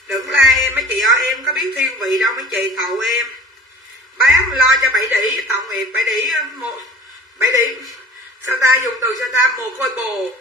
đừng la em mấy chị ơi em có biết thiên vị đâu mấy chị cầu em. Bán lo cho bảy đỉ tổng nghiệp bảy đỉ một bảy đỉ sao ta dùng từ sao ta mồ côi bồ.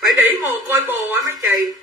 Bảy đỉ mồ côi bồ á mấy chị.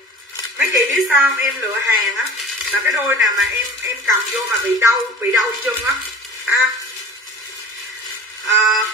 Mấy chị biết sao không? em lựa hàng á là cái đôi nào mà em em cầm vô mà bị đau bị đau chân á. À, à,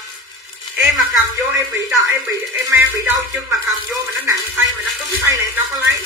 em mà cầm vô em bị đau em bị em mang bị đau chân mà cầm vô mà nó nặng tay mà nó cứng tay là em đâu có lấy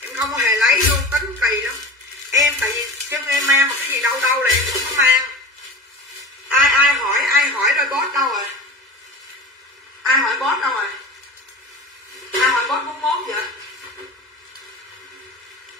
em không có hề lấy luôn, tính kỳ lắm. Em tại vì chân em mang một cái gì đau đau là em không có mang. Ai ai hỏi ai hỏi rồi boss đâu rồi ai hỏi boss đâu rồi ai hỏi boss 41 vậy?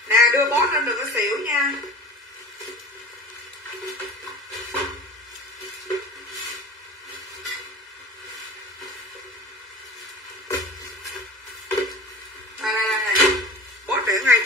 Nè, đưa boss lên đừng có xỉu nha.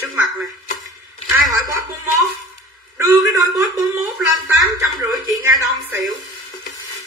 Trước mặt này. Ai hỏi boss 41 đưa cái đôi boss 41 lên tám trăm rưỡi chị Nga Đông xỉu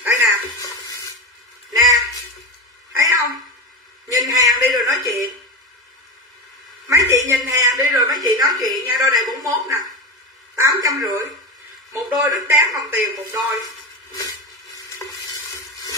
đây nè. Nè. Thấy không? Nhìn hàng đi rồi nói chuyện. Mấy chị nhìn hàng đi rồi mấy chị nói chuyện nha, đôi này 41 nè. Tám trăm rưỡi. Một đôi rất đáng đồng tiền, một đôi.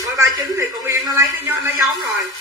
Đôi ba chín thì con yên nó lấy, nó nó giống rồi.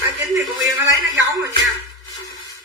Ba chín thì con yên nó lấy, nó giống rồi nha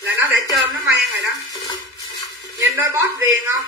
là nó đã chôm, nó mang rồi đó. Nhìn đôi bóp viền không?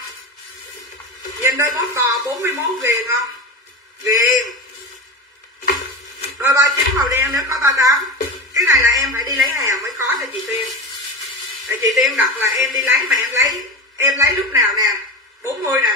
Nhìn đôi bóp cò 41 viền không? Viền đôi ba chín màu đen nếu có 38 cái này là em phải đi lấy hàng mới có cho chị Tiên. Tại chị Tiên đặt là em đi lấy mà em lấy em lấy lúc nào nè? 40 nè.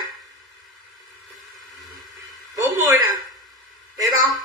40 nè. Đẹp không?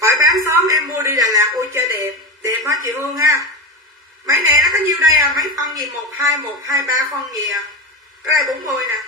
Phải bán sớm, em mua đi Đà Lạt ôi chơi đẹp. Đẹp hết chị Hương ha mấy này nó có nhiêu đây à? Mấy phân gì? Một, hai một, hai, ba phân gì à? Cái này 40 nè.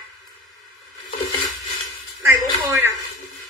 Này 40 nè.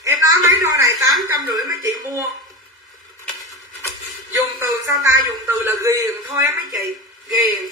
Em nói mấy đôi này tám trăm rưỡi mấy chị mua. Dùng từ sao ta? Dùng từ là ghiền thôi á mấy chị. Ghiền.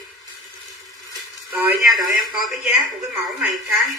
Đợi nha, đợi em coi cái giá của cái mẫu này cái.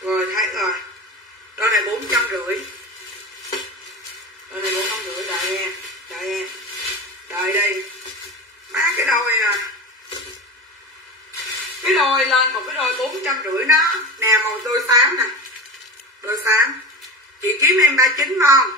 Rồi, thấy rồi. Đôi này bốn trăm rưỡi. Đôi này bốn trăm rưỡi, đợi em đợi em đợi đi. Má cái đôi à cái đôi lên một cái đôi bốn trăm rưỡi nó, nè màu đôi xám nè. Đôi xám chị kiếm em ba chín không?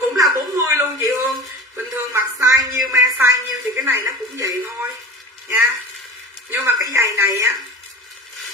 Cũng là 40 luôn chị Hương. Bình thường mặc size nhiêu me size nhiêu thì cái này nó cũng vậy thôi. Nha. Nhưng mà cái giày này á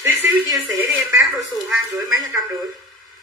tí xíu chia sẻ đi em bán đôi xuồng hai rưỡi mấy trăm rưỡi.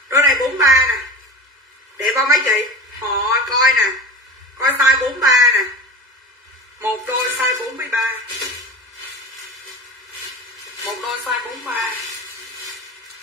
Đôi này 43 nè. Đẹp không mấy chị? Họ coi nè coi size 43 nè. Một đôi size 43 một đôi size 43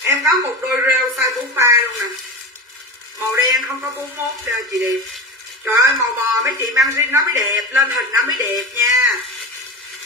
em có một đôi rêu size 43 luôn nè. Màu đen không có 41 đâu, chị đẹp trời ơi, màu bò mấy chị mang riêng nó mới đẹp, lên hình nó mới đẹp nha.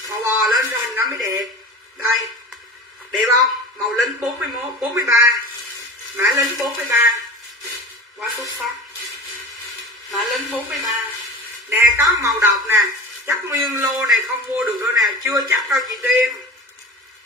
Màu bò lên hình nó mới đẹp. Đây. Đẹp không? Màu lính 41 43 mã lính 43 quá xuất sắc mã lính 43 nè, có màu độc nè. Chắc nguyên lô này không mua được đâu nè. Chưa chắc đâu chị Tiên.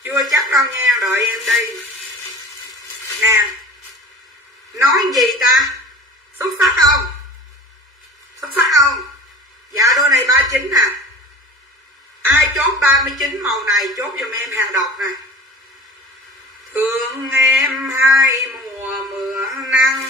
Chưa chắc đâu nha. Đợi em đi. Nè. Nói gì ta? Xuất sắc không? Xuất sắc không? Dạ đôi này 39 nè. Ai chốt 39 màu này, chốt giùm em hàng độc nè. Thương em hai mùa mưa nắng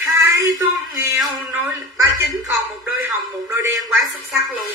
hai tuôn nghèo nói 39 còn một đôi hồng, một đôi đen quá xuất sắc luôn.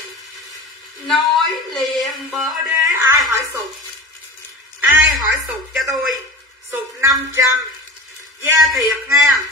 Nói liền bờ đê ai hỏi sụt ai hỏi sụt cho tôi? Sụt 500 da thiệt nha,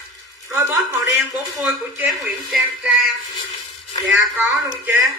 đôi bóp màu đen 40 của chế Nguyễn Trang Trang. Dạ có luôn chế.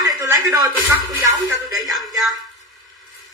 Nói đi tôi lấy cái đôi tôi cắt tôi giấu cho tôi để dành cho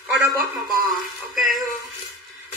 coi đôi bót mà bò ok hương.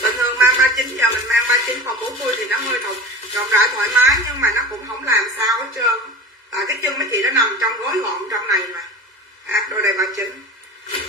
Bình thường mang 39 giờ mình mang 39 còn 40 thì nó hơi thùng rộng rãi thoải mái nhưng mà nó cũng không làm sao hết trơn. Tại cái chân mấy chị nó nằm trong gối gọn trong này mà. À, đôi này 39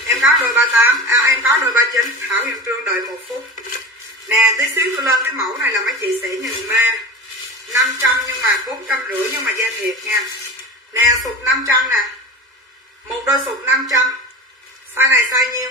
em có đôi 38 à, em có đôi 39 Thảo Hiền Trương đợi một phút. Nè tí xíu tôi lên cái mẫu này là mấy chị sẽ nhìn mê. 500 bốn trăm rưỡi nhưng mà da thiệt nha. Nè sụt 500 nè một đôi sụp 500 size này size nhiêu?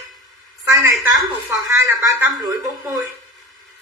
Size này 8 1 phần 2 là 38 rưỡi 40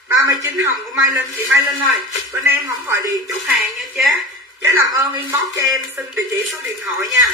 39 hồng của Mai Linh, chị Mai Linh ơi. Bên em không gọi điện chốt hàng nha chế chế làm ơn inbox cho em, xin địa chỉ số điện thoại nha.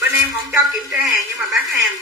Bên em không cho kiểm tra hàng nhưng mà bán hàng.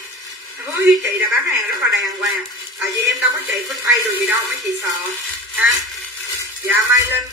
Hứa với chị là bán hàng rất là đàng hoàng. Tại vì em đâu có chạy phích tay được gì đâu, mấy chị sợ. Ha? Dạ Mai Linh.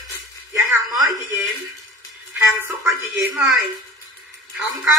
Dạ hàng mới chị Diễm. Hàng xúc có chị Diễm ơi. Không có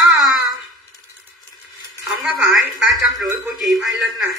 không có phải ba trăm rưỡi của chị Mai Linh nè à,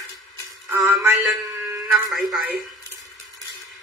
ờ, Mai Linh 577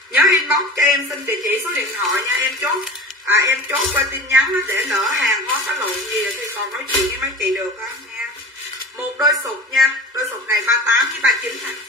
nhớ inbox cho em xin địa chỉ số điện thoại nha em chốt. À, em chốt qua tin nhắn đó để lỡ hàng có có lộn gì thì còn nói chuyện với mấy chị được á nha. Một đôi sụt nha đôi sụt này 38 với 39 nè.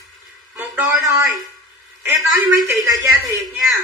Một đôi thôi. Em nói với mấy chị là da thiệt nha.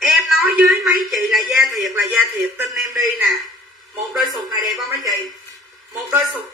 Em nói với mấy chị là da thiệt là da thiệt tin em đi nè. Một đôi sụt này đẹp không mấy chị? Một đôi sụt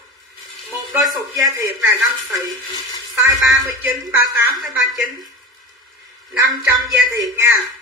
một đôi sụt da thiệp là năm xị size 39 38 tới 39 500 da thiệp nha.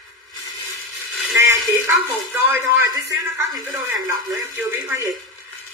Nè chỉ có một đôi thôi tí xíu nó có những cái đôi hàng độc nữa em chưa biết cái gì.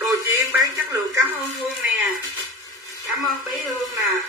Đồ chuyên bán chất lượng cảm ơn hương nè. Cảm ơn bé hương nè.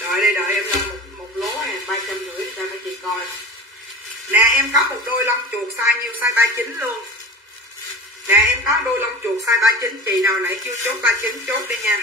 Đợi đây đợi em lên một, một lố hàng ba trăm rưỡi cho các chị coi. Nè em có một đôi lông chuột size nhiêu size 39 luôn có đôi lông chuột size 39 chị nào nãy chưa chốt 39 chốt đi nha.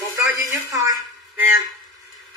Một đôi duy nhất thôi. Nè,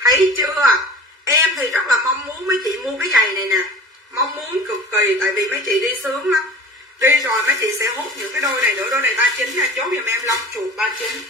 thấy chưa? Em thì rất là mong muốn mấy chị mua cái giày này nè. Mong muốn cực kỳ, tại vì mấy chị đi sướng lắm. Đi rồi mấy chị sẽ hút những cái đôi này nữa. Đôi này 39 nha. Chốt giùm em lông chuột 39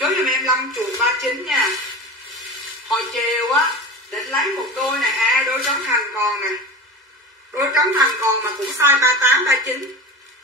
chốt giùm em lông chuột 39 nha. Hồi chiều á, định lấy một đôi này. À đôi trống thành còn nè. Đôi trống thành còn mà cũng size 38 39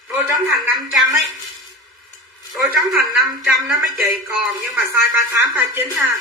tôi trống thành 500 ấy. Tôi trống thành 500 đó mấy chị còn, nhưng mà size 38 39 ha.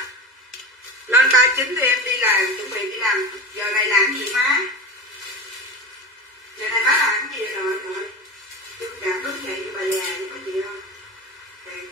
Lên 39 thì em đi làm, chuẩn bị đi làm. Giờ này làm gì má? Giờ này má làm gì rồi? Rồi đứng đạp đứng dậy như bà già như có gì không thì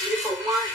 chị Phụng ơi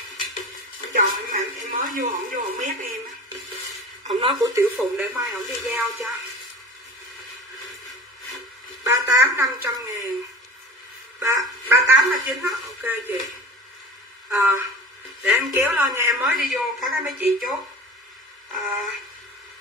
ông chồng em em, em mới vô ổng vô ổng mét em á ông nói của Tiểu Phụng để mai ổng đi giao cho ba tám năm trăm ngàn ba ba tám là chín đó ok chị à, để em kéo lên nha em mới đi vô các cái mấy chị chốt à,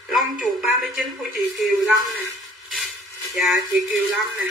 lông chuột 39 của chị Kiều Lâm nè dạ chị Kiều Lâm nè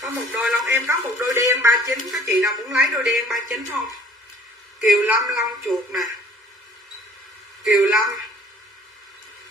có một đôi lông em có một đôi đen 39 các chị nào muốn lấy đôi đen 39 không? Kiều Lâm long chuột nè. Kiều Lâm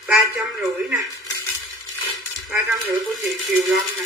ba trăm rưỡi nè. Ba trăm rưỡi của chị Kiều Lâm nè.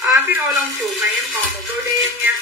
À, cái đôi lông chuột này em còn một đôi đen nha.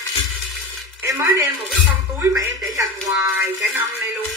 Em mới đem một cái con túi mà em để dành hoài cả năm nay luôn.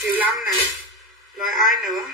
Kiều Lâm nè. Rồi ai nữa?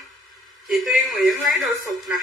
Chị Tuyên Nguyễn lấy đôi sụp nè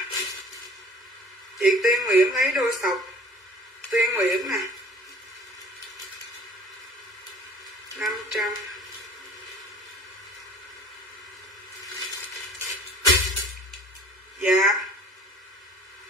chị Tuyên Nguyễn lấy đôi sọc. Tuyên Nguyễn nè. 500 Dạ.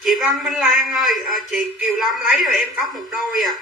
Chị Văn Minh Lan ơi à, Chị Kiều Lâm lấy rồi em có một đôi à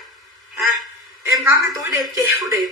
ha Em có cái túi đeo chéo đẹp.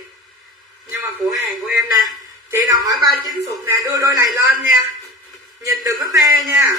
Nhưng mà của hàng của em nè. Chị nào hỏi 39 sụp nè Đưa đôi này lên nha. Nhìn đừng có mê nha.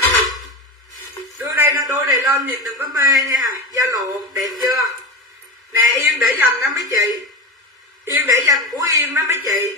Đưa đây nó đôi này lên nhìn đừng có mê nha. Da lộn, đẹp chưa? Nè, Yên để dành đó mấy chị. Yên để dành của Yên đó mấy chị.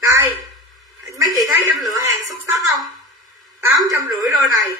Đây, Mấy chị thấy em lựa hàng xuất sắc không? Tám trăm rưỡi đôi này.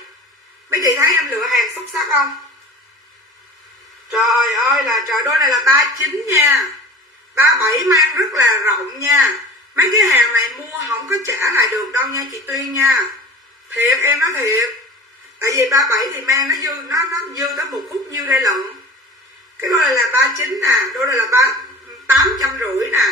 Mấy chị thấy em lựa hàng xuất sắc không? Trời ơi, là trời, đôi này là 39 nha. 37 mang rất là rộng nha. Mấy cái hàng này mua không có trả lại được đâu nha chị Tuyên nha. Thiệt, em nói thiệt. Tại vì 37 thì mang nó dư, Nó nó dư tới một phút nhiêu đây lận. Cái đôi này là ba chín nè đôi này là ba tám trăm rưỡi nè.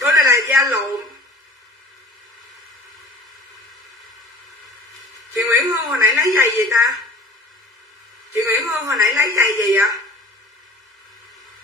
Đôi này là da lộn. Chị Nguyễn Hương hồi nãy lấy giày gì ta? Chị Nguyễn Hương hồi nãy lấy giày gì vậy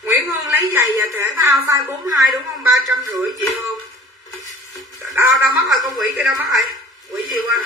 Nguyễn Hương lấy giày và thể thao size 42 đúng không? Ba trăm rưỡi chị Hương. Đau đau mất rồi con quỷ cái đau mất rồi quỷ gì qua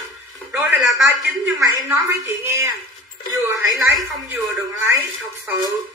đôi này là ba chín, nhưng mà em nói mấy chị nghe. Vừa hãy lấy, không vừa đừng lấy, thật sự.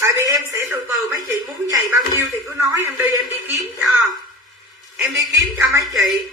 Tại vì em sẽ từ từ, mấy chị muốn giày bao nhiêu thì cứ nói em đi em đi kiếm cho. Em đi kiếm cho mấy chị.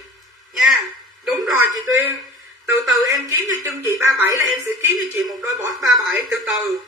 Nha, đúng rồi chị tuyên. Từ từ em kiếm cho chân chị 37 là em sẽ kiếm cho chị một đôi bot 37 từ từ.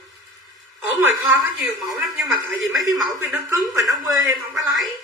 Ở ngoài kho có nhiều mẫu lắm, nhưng mà tại vì mấy cái mẫu kia nó cứng và nó quê, em không có lấy.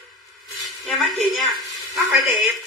Nha, mấy chị nha, nó phải đẹp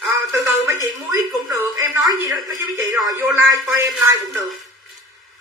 à, từ từ mấy chị muốn ít cũng được. Em nói gì đó với mấy chị rồi. Vô like coi em like cũng được.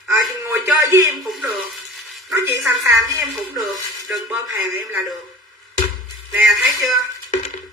À, ngồi chơi với em cũng được. Nói chuyện sàm sàm với em cũng được. Đừng bơm hàng em là được. Nè thấy chưa?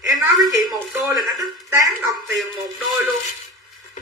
Em nói với chị một đôi là nó đích đáng đồng tiền một đôi luôn.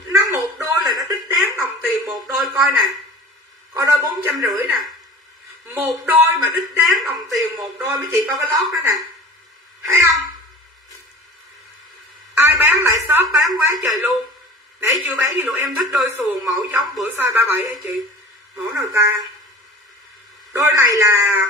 Nó một đôi là nó đích đáng đồng tiền một đôi coi nè. Coi đôi bốn trăm rưỡi nè. Một đôi mà đích đáng đồng tiền một đôi mấy chị coi cái lót đó nè. Thấy không? Ai bán lại shop, bán quá trời luôn. Nãy chưa bán gì luôn em thích đôi xuồng mẫu giống bữa size 37 đấy chị. Mẫu nào ta? Đôi này là,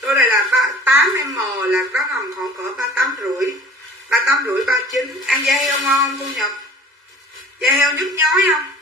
đôi này là 8 m là có nằm khoảng cỡ ba tám rưỡi. Ba tám rưỡi, ba chín. Ăn da heo ngon, thu nhập. Da heo nhức nhói không?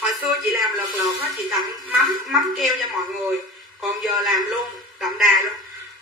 Hồi xưa chị làm lợt lợt á, chị tặng mắm mắm keo cho mọi người. Còn giờ làm luôn, đậm đà luôn.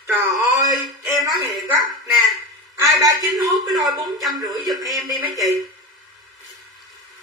Trời ơi, em nói thiệt á. Nè ai ba chín hút cái đôi bốn trăm rưỡi giùm em đi mấy chị.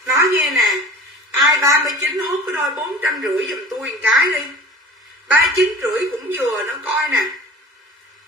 Nói nghe nè, ai ba mươi chín hút cái đôi bốn trăm rưỡi giùm tôi một cái đi. Ba chín rưỡi cũng vừa nó coi nè.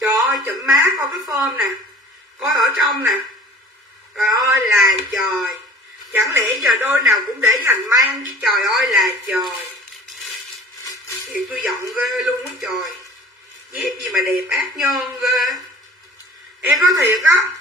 Trời ơi chậm má coi cái phơm nè, coi ở trong nè. Trời ơi, là trời. Chẳng lẽ giờ đôi nào cũng để dành mang chứ? Trời ơi, là trời. Thì tôi giận ghê luôn á trời. Dép gì mà đẹp ác nhơn ghê em nói thiệt á.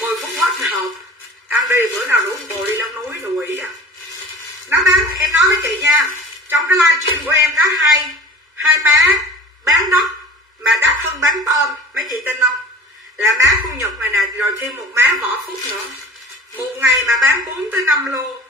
10 phút hết hộp ăn đi, bữa nào rủ bồ đi leo núi rồi quỷ à nó bán, em nói với chị nha, trong cái livestream của em có hai hai má bán đất mà đắt hơn bán tôm. Mấy chị tin không? Là má khu nhật này nè, rồi thêm một má võ phúc nữa. Một ngày mà bán 4 tới 5 lô.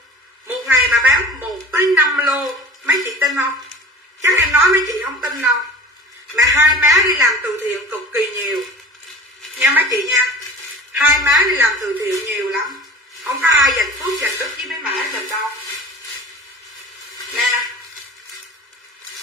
Một ngày mà bán 1 tới 5 lô. Mấy chị tin không? Chắc em nói mấy chị không tin đâu mà hai má đi làm từ thiện cực kỳ nhiều. Nha mấy chị nha. Hai má đi làm từ thiện nhiều lắm. Không có ai dành phước dành đức với mấy má mình đâu. Nè.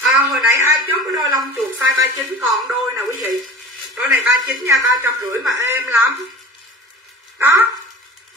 À, hồi nãy ai chốt cái đôi lông chuột size 39 còn đôi nè quý vị? Đôi này 39 nha ba trăm rưỡi mà êm lắm. Đó.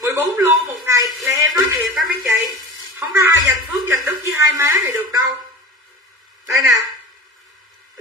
14 lô một ngày là em nói thiệt đó mấy chị. Không có ai dành phước dành đức với hai má này được đâu. Đây nè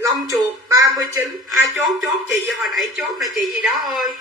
lông chuột 39 ai chốt chốt chị gì hồi nãy chốt là chị gì đó ơi?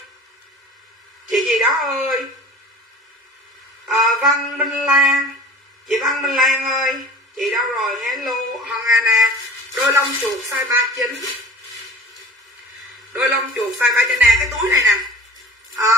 Chị gì đó ơi? À, Văn Minh Lan. Chị Văn Minh Lan ơi chị đâu rồi? Hello Hằng Anna à. đôi lông chuột size 39 đôi lông chuột size 39 nè cái túi này nè. À,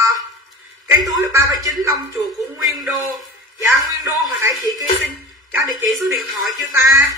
cái túi 39 lông chuột của Nguyên Đô. Dạ Nguyên Đô hồi nãy chị kia xin. Cho địa chỉ số điện thoại chưa ta?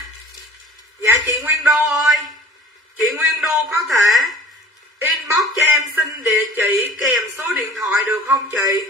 Dạ chị Nguyên Đô ơi chị Nguyên Đô có thể inbox cho em xin địa chỉ kèm số điện thoại được không chị?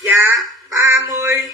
Dạ 30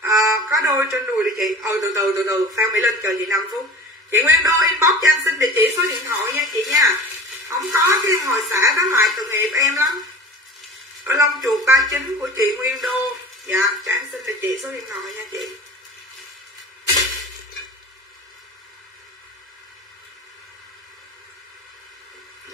à, ờ, có đôi trên đùi đi chị. Ừ từ từ từ từ. Phan mỹ linh chờ chị 5 phút. Chị nguyên đô inbox cho em xin địa chỉ số điện thoại nha chị nha. Không có cái hồi xã đó lại tội nghiệp em lắm. Ở Long chuột 39 của chị nguyên đô. Dạ cho em xin địa chỉ số điện thoại nha chị.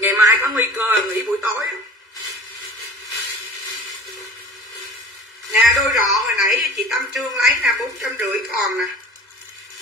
Ngày mai có nguy cơ nghỉ buổi tối nè, đôi rọ hồi nãy chị Tâm Trương lấy nè, bốn trăm rưỡi còn nè.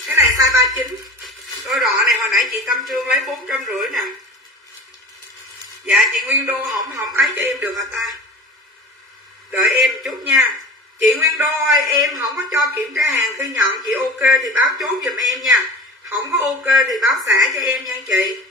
Cái này size 39 đôi rọ này hồi nãy chị Tâm Trương lấy bốn trăm rưỡi nè. Dạ chị Nguyên Đô không không ấy cho em được hả ta? Đợi em chút nha. Chị Nguyên Đô ơi, em không có cho kiểm tra hàng khi nhận. Chị ok thì báo chốt giùm em nha. Không có ok thì báo xả cho em nha chị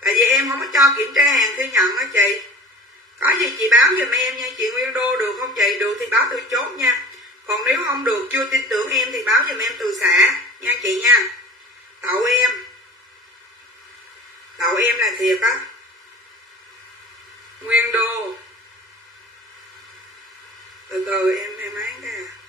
tại vì em không có cho kiểm tra hàng khi nhận đó chị. Có gì chị báo giùm em nha, chị Nguyên Đô được không chị? Được thì báo tôi chốt nha. Còn nếu không được, chưa tin tưởng em thì báo giùm em từ xã nha chị nha. Tậu em. Tậu em là thiệt á. Nguyên đô. Từ từ, em em ấy cái à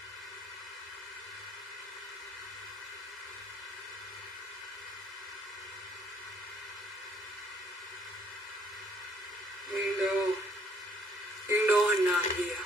nguyên đô hình nền gì ạ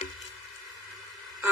à,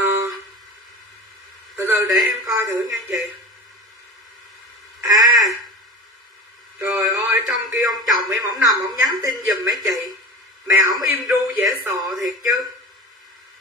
từ từ để em coi thử nha chị. À trời ơi trong kia ông chồng em ổng nằm ổng nhắn tin giùm mấy chị. Mẹ ổng im ru dễ sợ thiệt chứ.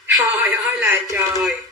Trời ơi là trời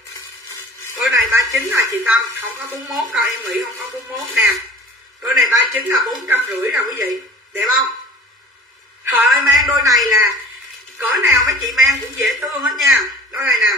đôi này 39 là chị Tâm không có 41 đâu em nghĩ không có 41 nè. Đôi này 39 là 450 rồi quý vị đẹp không trời ơi mang đôi này là cỡ nào mấy chị mang cũng dễ thương hết nha. Đôi này nè.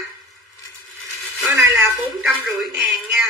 Đôi này là 450 ngàn nha.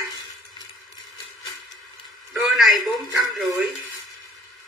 Đôi này 450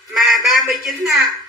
mà 39 ha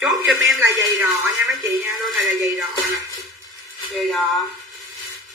chốt giùm em là giày rọ nha mấy chị nha. Đôi này là giày rọ nè. Giày rọ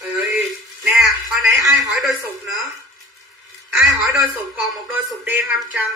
trời ơi. Nè, hồi nãy ai hỏi đôi sụt nữa? Ai hỏi đôi sụt? Còn một đôi sụt đen 500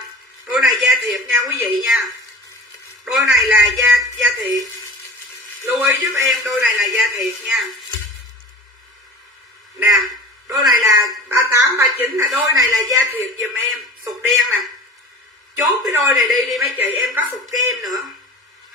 đôi này da thiệt nha quý vị nha đôi này là da da thiệt. Lưu ý giúp em, đôi này là da thiệt nha. Nè, đôi này là 38 39 là đôi này là da thiệt giùm em sụt đen nè. Chốt cái đôi này đi đi mấy chị, em có sụt kem nữa.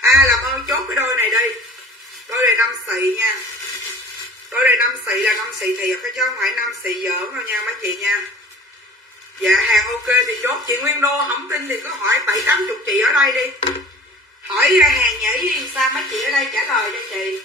À làm ơn chốt cái đôi này đi. Đôi này năm xị nha. Đôi này năm xị là năm xị thiệt chứ không phải năm xị giỡn đâu nha mấy chị nha. Dạ hàng ok thì chốt chị nguyên đô, không tin thì cứ hỏi bảy tám chục chị ở đây đi hỏi ra hàng nhảy đi sao mấy chị ở đây trả lời cho chị.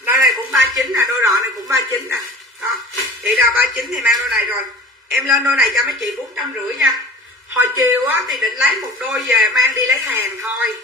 Đôi này cũng 39 nè, đôi rọ này cũng 39 nè. Đó, chị ra 39 thì mang đôi này rồi. Em lên đôi này cho mấy chị bốn trăm rưỡi nha. Hồi chiều á, thì định lấy một đôi về mang đi lấy hàng thôi.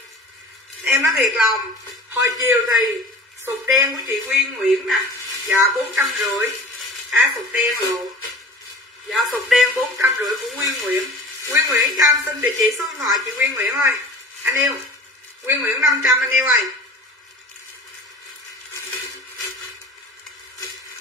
Em nói thiệt lòng, hồi chiều thì sụt đen của chị Nguyên Nguyễn nè. Dạ bốn trăm rưỡi. Á sụt đen luôn. Dạ sụt đen bốn trăm rưỡi của Nguyên Nguyễn. Nguyên Nguyễn cho em xin địa chỉ số điện thoại chị Nguyên Nguyễn ơi anh yêu, Nguyên Nguyễn 500 anh yêu ơi.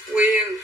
Quyền.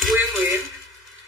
Quyên Nguyễn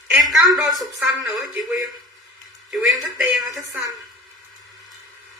Em có đôi sụp xanh nữa, chị Quyên. Chị Quyên thích đen hay thích xanh?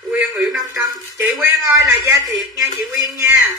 Quyên Nguyễn 500 Chị Quyên ơi, là da thiệt nha chị Quyên nha.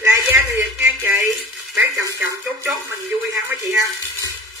Là da thiệt nha chị. Bán chậm chậm, chốt chốt, mình vui ha mấy chị ha?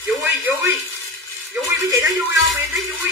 Vui vui. Vui mấy chị thấy vui không? Em thấy vui.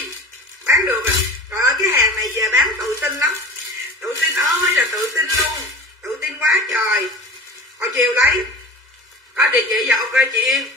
Bán được à? Trời ơi cái hàng này về bán tự tin lắm. Tự tin ơi là tự tin luôn. Tự tin quá trời. Hồi chiều lấy. Có địa chỉ dạ ok chị Yên.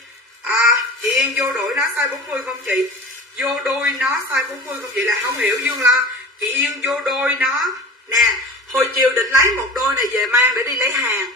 À, chị Yên vô đổi nó size 40 không chị? Vô đôi nó size 40 không chị? Là không hiểu Dương lo. Chị Yên vô đôi nó. Nè hồi chiều định lấy một đôi này về mang để đi lấy hàng.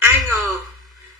Ai ngờ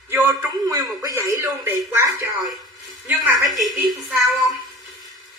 vô trúng nguyên một cái dãy luôn đẹp quá trời nhưng mà mấy chị biết làm sao không?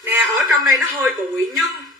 Nè, ở trong đây nó hơi bụi, nhưng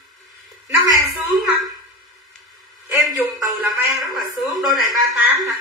nó mang sướng lắm. Em dùng từ là mang rất là sướng, đôi này 38 nè.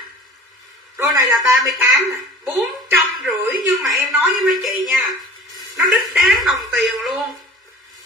Đôi này là 38 nè. bốn trăm rưỡi, nhưng mà em nói với mấy chị nha, nó đích đáng đồng tiền luôn.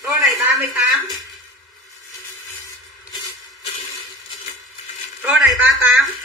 Đôi này 38 đôi này 38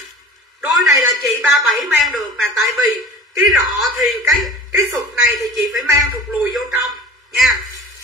đôi này là chị 37 mang được mà, tại vì cái rọ thì cái cái sụp này thì chị phải mang thụt lùi vô trong, nha.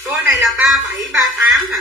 Đôi này là 37 38 nè.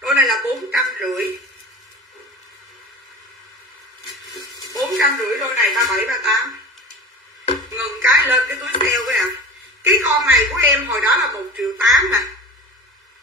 Đôi này là 450 450 đôi này 37 38 ngừng cái lên cái túi sale với ạ à. Cái con này của em hồi đó là một triệu tám nè.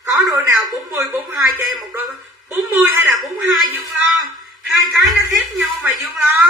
Có đôi nào 40 42 cho em một đôi 40 hay là 42 Dương lo? Hai cái nó khác nhau mà, Dương lo.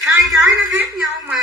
Hai cái nó khác nhau mà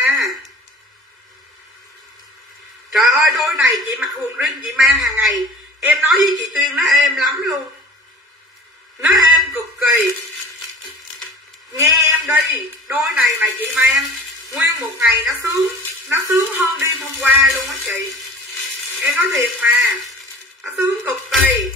trời ơi, đôi này chị mặc quần rin chị mang hàng ngày. Em nói với chị Tuyên, nó êm lắm luôn. Nó êm cực kỳ. Nghe em đi đôi này mà chị mang, nguyên một ngày nó sướng. Nó sướng hơn đêm hôm qua luôn á chị. Em nói thiệt mà, nó sướng cực kỳ.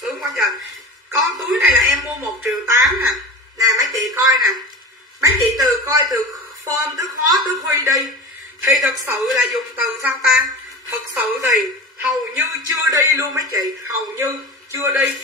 Sướng quá trời. Con túi này là em mua một triệu tám nè. Nè, mấy chị coi nè. Mấy chị từ coi từ form tới hóa tới huy đi. Thì thật sự là dùng từ sao ta? Thật sự thì hầu như chưa đi luôn mấy chị. Hầu như chưa đi.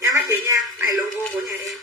Nha mấy chị nha, này logo của nhà em.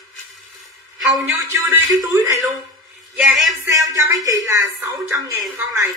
Hầu như chưa đi cái túi này luôn. Và em sale cho mấy chị là 600 ngàn con này.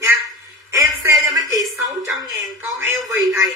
Nha. Em sale cho mấy chị 600 ngàn con LV này.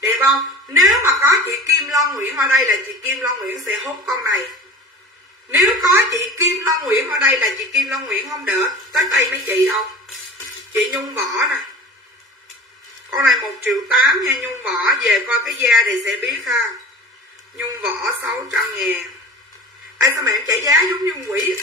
Đẹp không? Nếu mà có chị Kim long Nguyễn ở đây là chị Kim long Nguyễn sẽ hút con này nếu có chị Kim Loan Nguyễn ở đây là chị Kim Loan Nguyễn không đỡ tới tay mấy chị đâu. Chị Nhung Võ nè. Con này một triệu tám nha, Nhung Võ về coi cái da thì sẽ biết ha. Nhung Võ 600 ngàn. Ai sao mẹ em trả giá giống như quỷ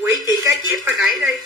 Quỷ chị cái chép hồi nãy đi?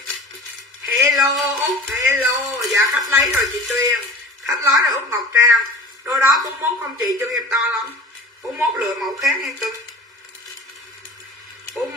Hello, Út, Hello. Dạ khách lấy rồi chị Tuyên. Khách nói rồi Út Ngọc Trang. Đôi đó 41 không chị chân em to lắm. 41 lựa mẫu khác nha cưng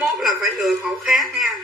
41 là phải lựa mẫu khác nha.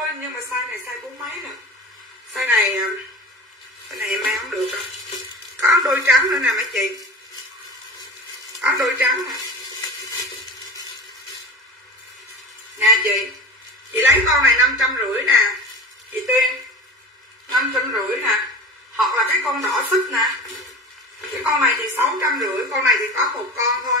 Con này thì 650 Con này thì có một con thôi.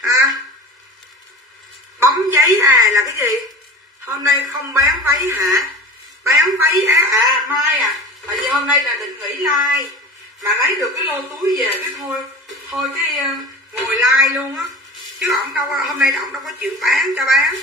Ha? Bấm giấy à là cái gì? Hôm nay không bán váy hả? Bán váy á à mai à. Tại vì hôm nay là định nghỉ like Mà lấy được cái lô túi về cái thôi Thôi cái uh, ngồi like luôn á. Chứ ổng đâu có, hôm nay ổng đâu có chịu bán cho bán.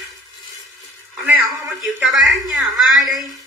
Hôm nay ổng không có chịu cho bán nha Mai đi.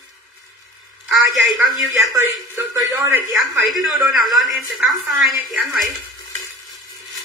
À giày bao nhiêu? Dạ tùy Tùy, tùy đôi này. Chị Ánh Mỹ Cứ đưa đôi nào lên em sẽ báo size nha chị Ánh Mỹ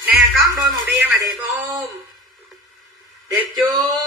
Nè có một đôi màu đen là đẹp không? Đẹp chưa?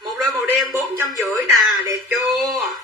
Một đôi màu đen bốn trăm rưỡi nè Đẹp chưa?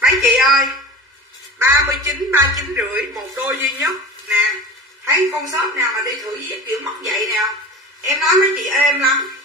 Mấy chị ơi? 39 39 rưỡi một đôi duy nhất. Nè thấy con shop nào mà đi thử dép kiểu mất vậy nào em nói mấy chị êm lắm.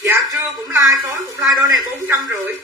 Dạ trưa cũng like tối cũng like đôi này bốn trăm rưỡi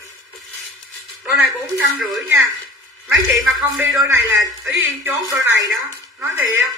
đôi này bốn trăm rưỡi nha. Mấy chị mà không đi đôi này là ý em chốt đôi này đó. Nói thiệt.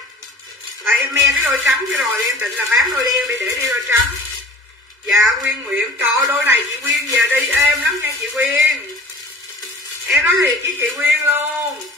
Tại em me cái đôi trắng cho rồi, em định là bán đôi đen đi để đi đôi trắng. Dạ nguyên nguyễn, trời đôi này chị quyên về đi êm lắm nha chị quyên. Em nói thiệt với chị quyên luôn.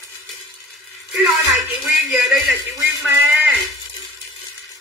Cái đôi này chị quyên về đi là chị quyên mê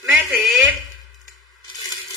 mê thiệt.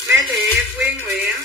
Mê thiệt quyên nguyễn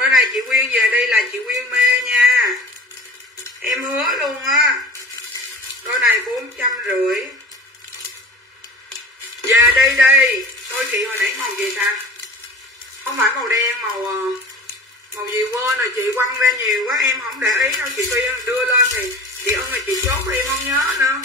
đôi này chị quyên về đây là chị quyên mê nha. Em hứa luôn á. Đôi này bốn trăm rưỡi. Về đây đây. Đôi chị hồi nãy màu gì ta? Không phải màu đen màu ờ, màu gì quên rồi chị quăng ra nhiều quá em không để ý đâu. Chị quyên đưa lên thì chị ơn là chị chốt em không nhớ nữa.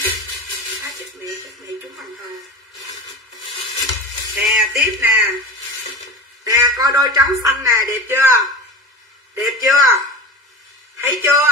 À, chết mẹ chết mẹ chúng bằng thờ. Nè tiếp nè. Nè coi đôi trắng xanh nè đẹp chưa? Đẹp chưa? Thấy chưa?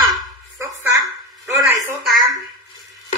Xuất sắc đôi này số 8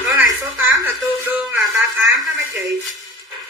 đôi này số 8 là tương đương là 38 đó mấy chị.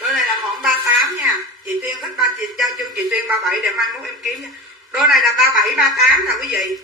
Đôi này là khoảng 38 nha. Chị Tuyên thích ba chị cho chân chị Tuyên 37 để mai mốt em kiếm nha. Đôi này là 37 38 nè quý vị.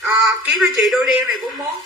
À, kiếm cho chị đôi đen này 41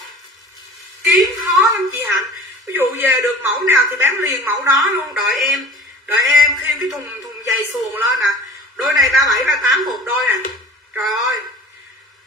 kiếm khó lắm chị Hạnh. Ví dụ về được mẫu nào thì bán liền mẫu đó luôn đợi em. Đợi em khi cái thùng thùng giày xuồng lên nè. Đôi này 37 38 một đôi nè. Trời ơi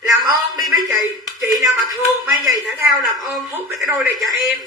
làm ơn đi mấy chị. Chị nào mà thường mang giày thể thao làm ơn hút cái đôi này cho em.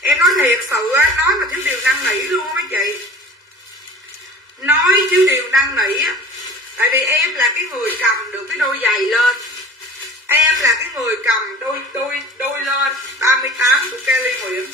Em nói thiệt sự á, nói mà thiếu điều năn nỉ luôn á mấy chị. Nói thiếu điều năn nỉ á, tại vì em là cái người cầm được cái đôi giày lên. Em là cái người cầm đôi đôi đôi lên 38 của Kelly Nguyễn.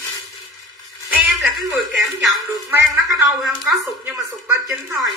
Em là cái người cảm nhận được mang nó có đâu không? Có sụt nhưng mà sụt 39 thôi.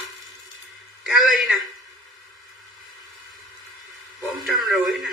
Kelly nè bốn trăm rưỡi nè.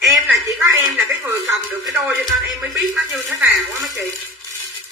Em là chỉ có em là cái người cầm được cái đôi cho nên em mới biết nó như thế nào quá mấy chị.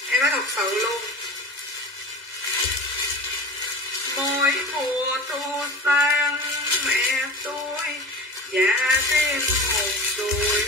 Em nói thật sự luôn. Mỗi mùa thu sang mẹ tôi, già thêm một tuổi.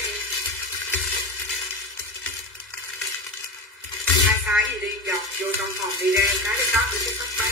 Hai cái gì đi, dọc vô trong phòng đi ra cái đi đó để tóc bán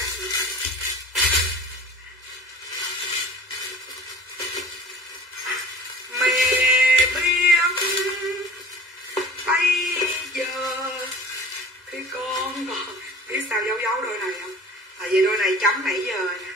nãy giờ nè.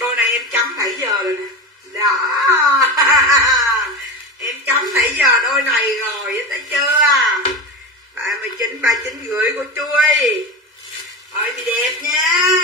Đôi này em chấm giờ rồi nè. Em chấm giờ đôi này rồi, thấy chưa? Của thì đẹp nha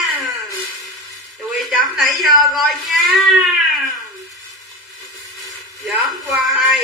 chui qua nãy giỡn hoài.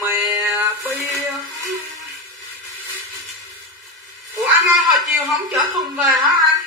Mẹ biết. Ủa anh ơi hồi chiều không chở thùng về hả anh?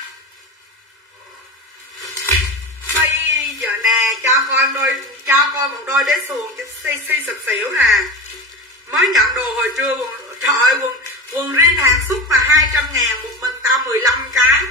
Bây giờ nè cho con đôi cho con một đôi đế xuồng cho xi xi sực xỉu nè. Mới nhận đồ hồi trưa quần trời ơi, quần quần riêng hàng xúc mà 200 ngàn một mình ta 15 cái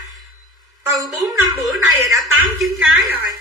từ bốn năm bữa nay đã 8 9 cái rồi.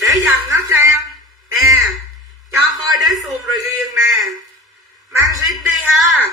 Để dành nó trang nè, cho coi đế xuồng rồi ghiền nè. Mang zin đi ha.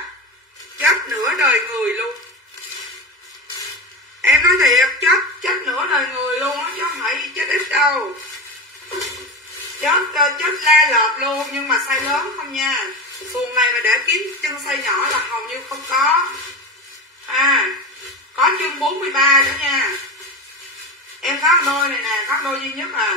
Chết nửa đời người luôn. Em nói thiệt, chết chết nửa đời người luôn á, chứ không phải chết ít đâu. Chết ờ, chết le lợp luôn, nhưng mà size lớn không nha. Xuồng này mà để kiếm chân size nhỏ là hầu như không có. À có chân 43 nữa nha em có đôi này nè có đôi duy nhất à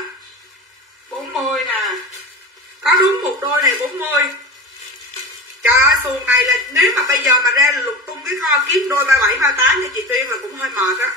40 nè có đúng một đôi này 40 Trời ơi xuồng này là nếu mà bây giờ mà ra lục tung cái kho kiếm đôi 37 38 thì chị Tuyên là cũng hơi mệt á.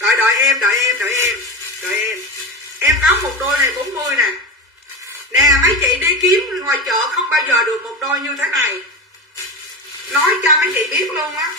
Đợi đợi em, đợi em, đợi em, đợi em. Em có một đôi này 40 nè. Nè mấy chị đi kiếm ngoài chợ không bao giờ được một đôi như thế này. Nói cho mấy chị biết luôn á.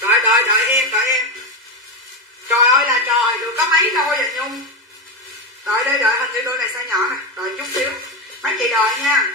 Đợi đợi đợi em, đợi em. Trời ơi là trời, được có mấy đôi vậy Nhung. Đợi đây đợi hình như đôi này size nhỏ nè, đợi chút xíu. Mấy chị đợi nha.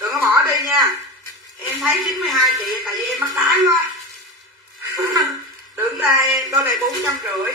Đừng có bỏ đi nha. Em thấy 92 chị tại vì em mắc tái quá. Đừng ra em đôi này bốn trăm rưỡi.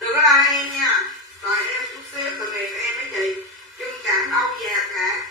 Đừng có la em nha. Rồi em chút xíu từ nghiệp em mấy chị. Chân cảm ông già cả.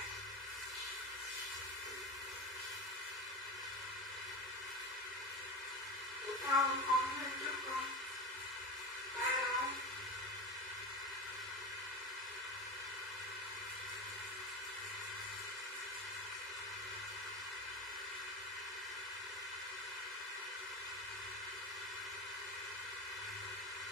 Ủa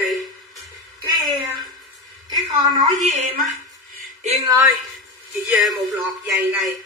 chị Cái cái kho nói với em á Yên ơi, chị về một lọt giày này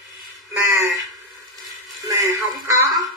Mà Mà không có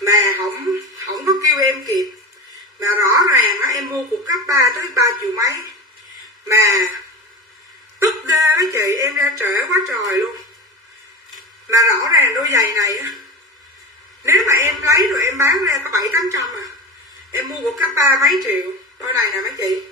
Mà không không có kêu em kịp. Mà rõ ràng á em mua của cấp 3 tới 3 triệu mấy. Mà tức ghê với chị em ra trễ quá trời luôn. Mà rõ ràng đôi giày này á nếu mà em lấy rồi em bán ra có bảy tám trăm à em mua của cấp ba mấy triệu? Đôi này nè mấy chị.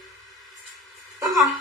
Đúng không?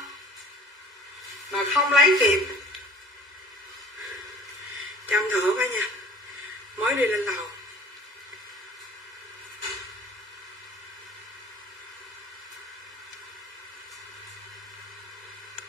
Mà không lấy kịp. Chồng thở quá nha. Mới đi lên lầu.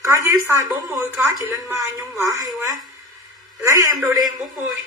Có dép size 40 có chị Linh Mai nhung vỏ hay quá. Lấy em đôi đen 40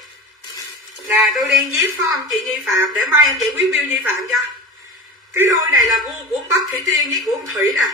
là đôi đen dép phải không chị Nhi Phạm? Để mai em giải quyết bill Nhi Phạm cho cái đôi này là gu của ông Bắc Thủy Tiên với của ông Thủy nè.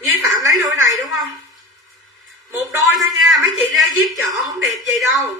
Nhi Phạm lấy đôi này đúng không? Một đôi thôi nha, mấy chị ra dép chợ không đẹp gì đâu.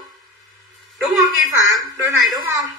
Đúng không Nhi Phạm? Đôi này đúng không?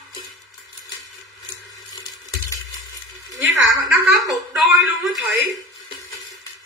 Nhi Phạm, nó có một đôi luôn á Thủy.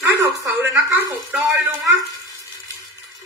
Nói thật sự là nó có một đôi luôn á.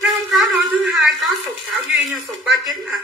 Nó không có đôi thứ hai, có sụt thảo duyên nhưng sụt ba chín à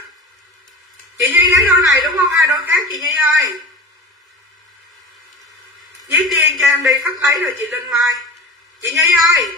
chị nhi lấy đôi này đúng không? Hai đôi khác chị nhi ơi giấy đen cho em đi khách lấy rồi chị linh mai. Chị nhi ơi.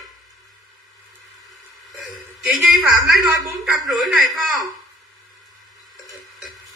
Chị nhi phạm lấy đôi bốn trăm rưỡi này không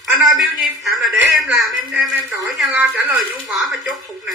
anh ơi bill nhi phạm là để em làm em em em đổi nha lo trả lời nhung vỏ mà chốt hụt nè.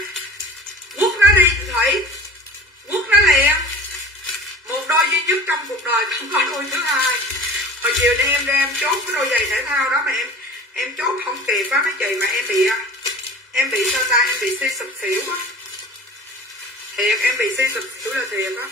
Quất nó đi thủy. Quất nó liền một đôi duy nhất trong cuộc đời không có đôi thứ hai. Hồi chiều nay em đem chốt cái đôi giày thể thao đó mà em em chốt không kịp á mấy chị mà em bị em bị sao ta? Em bị suy sụp xỉu á. Thiệt, em bị suy sụp xỉu là thiệt á.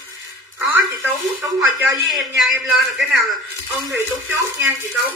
Có chị tú tú ngồi chơi với em nha. Em lên là cái nào là ưng thì tú chốt nha, chị tú.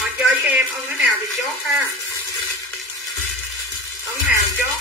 Ngồi chơi với em ưng cái nào thì chốt ha. Ưng nào chốt.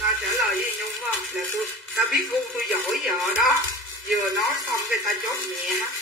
Ta trả lời với nhung không là tôi, ta biết gu tôi giỏi giờ đó. Vừa nói xong cái ta chốt nhẹ. hết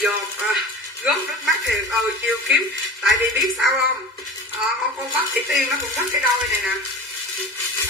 giọt à, gớt nước mắt thì ừ, chiều kiếm. Tại vì biết sao không? À, con con bắt thị tiên nó cũng bắt cái đôi này nè.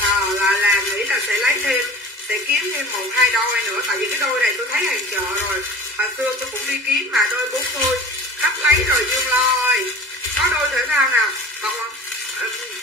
À, là là nghĩ là sẽ lấy thêm sẽ kiếm thêm một hai đôi nữa. Tại vì cái đôi này tôi thấy hàng chợ rồi. Hồi xưa tôi cũng đi kiếm mà đôi 40 khách lấy rồi dương lo ơi có đôi thể thao nào? Còn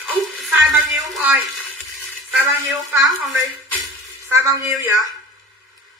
út sai bao nhiêu út ơi? Sai bao nhiêu út báo không đi? Sai bao nhiêu vậy?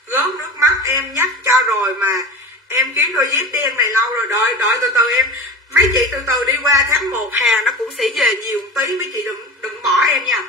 Gớm nước mắt em nhắc cho rồi mà. Em kiếm đôi dép đen này lâu rồi, đợi đợi từ từ em. Mấy chị từ từ đi qua tháng 1 hè nó cũng sẽ về nhiều một tí. Mấy chị đừng đừng bỏ em nha.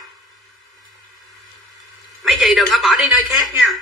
Mấy chị đừng có bỏ đi nơi khác nha.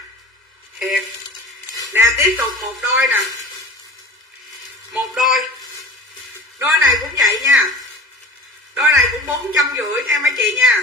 Thiệt. Nè, tiếp tục một đôi nè. Một đôi. Đôi này cũng vậy nha. Đôi này cũng bốn trăm rưỡi em mấy chị nha.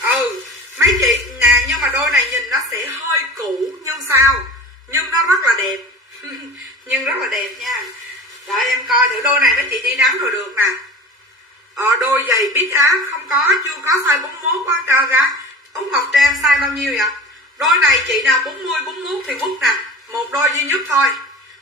Ừ mấy chị nè nhưng mà đôi này nhìn nó sẽ hơi cũ nhưng sao? Nhưng nó rất là đẹp. Nhưng rất là đẹp nha. Đợi em coi thử đôi này mấy chị đi nắng rồi được nè. Ờ, đôi giày biết á không có chưa có size 41 quá cho ra út ngọc trang size bao nhiêu vậy? Đôi này chị nào 40 41 thì quất nè. Một đôi duy nhất thôi.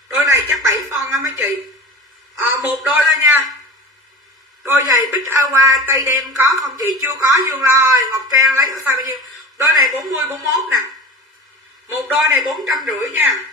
Đôi này chắc 7 phân á mấy chị. Ờ, một đôi thôi nha đôi giày bích awa tây đen có không chị? Chưa có dương lo ngọc trang lấy sao bao nhiêu? Đôi này 40 41 nè. Một đôi này bốn trăm rưỡi nha.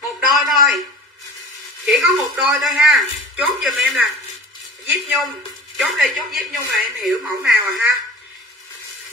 Một đôi thôi. Chỉ có một đôi thôi ha. Chốt giùm em nè. Diếp nhung. Chốt đây chốt diếp nhung là em hiểu mẫu nào à ha.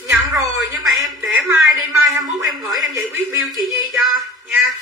Nhận rồi, nhưng mà em để mai đi, mai 21 em gửi, em giải quyết bill chị Nhi cho, nha.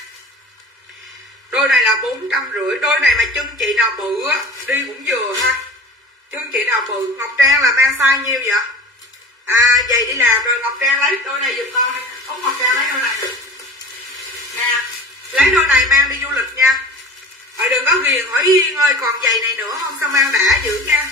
Đôi này là bốn trăm rưỡi. Đôi này mà chân chị nào bự á, đi cũng vừa ha chân chị nào bự Ngọc Trang là mang size nhiêu vậy? À giày đi làm rồi, Ngọc Trang lấy đôi này giùm con. Út Ngọc Trang lấy đôi này. Nè, lấy đôi này mang đi du lịch nha. Rồi đừng có ghiền hỏi Yên ơi, còn giày này nữa không? Sao mang đã giữ nha.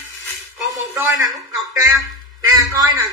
Còn một đôi nè Út Ngọc Trang. Nè, coi nè.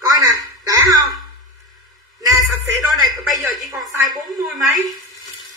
Coi nè, đã không? Nè, sạch sẽ đôi này, bây giờ chỉ còn size 40 mấy.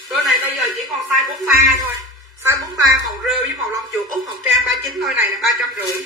Đôi này bây giờ chỉ còn size 43 thôi size 43 màu rêu với màu lông chuột. Út màu trang 39 đôi này là ba trăm rưỡi.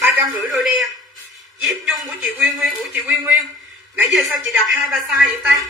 ba trăm rưỡi đôi đen. Dép nhung của chị Nguyên Nguyên của chị Nguyên Nguyên nãy giờ sao chị đặt hai, ba size vậy ta?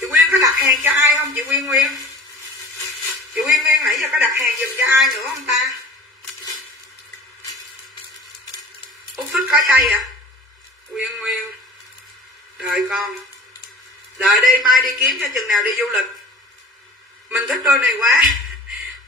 Chị Nguyên có đặt hàng cho ai không, chị Nguyên Nguyên chị Nguyên Nguyên nãy giờ có đặt hàng dùm cho ai nữa không ta? Út thích có dây à? Nguyên Nguyên Đợi con. Đợi đi mai đi kiếm cho chừng nào đi du lịch. Mình thích đôi này quá.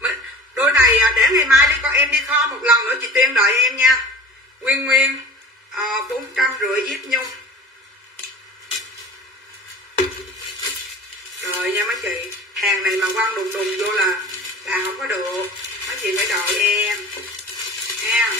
Đôi này à, để ngày mai đi con em đi kho một lần nữa chị Tuyên đợi em nha. Nguyên Nguyên ờ, bốn trăm rưỡi zip nhung. Rồi nha mấy chị Hàng này mà quăng đùng đùng vô là Là không có được. Mấy chị phải đợi em. Nha.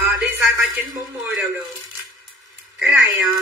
À, Đi size 39 40 đều được. Cái này à,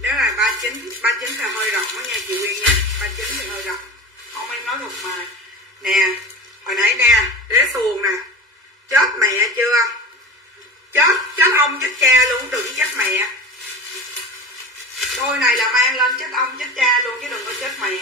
nếu là 39 39 là hơi rộng đó nha chị Nguyên nha. 39 thì hơi rộng mới nói một mà nè hồi nãy nè đế xuồng nè. Chết mẹ chưa? Chết chết ông chết cha luôn đừng chết mẹ. Đôi này là mang lên chết ông chết cha luôn chứ đừng có chết mẹ.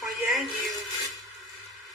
Coi giá nhiều.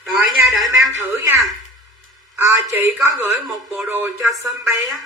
Đợi nha đợi mang thử nha. À, chị có gửi một bộ đồ cho sâm bé.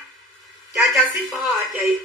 Cho cho shipper hả chị?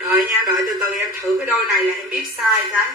Đợi nha, đợi từ từ, em thử cái đôi này là em biết sai cái.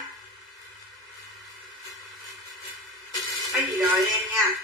Cái gì đợi em nha.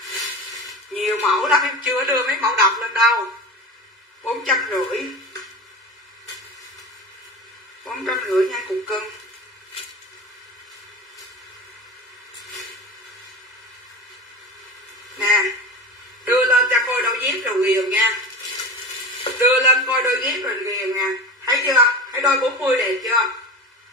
Nhiều mẫu lắm, em chưa đưa mấy mẫu đọc lên đâu. Bốn trăm rưỡi. Bốn trăm rưỡi nha, cục cưng. Nè, đưa lên cho coi đôi dép rồi ghiền nha. Đưa lên coi đôi dép rồi ghiền nha thấy chưa? Thấy đôi 40 đẹp chưa?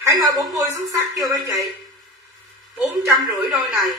Thấy đôi 40 xuất sắc chưa mấy chị? Bốn trăm rưỡi đôi này.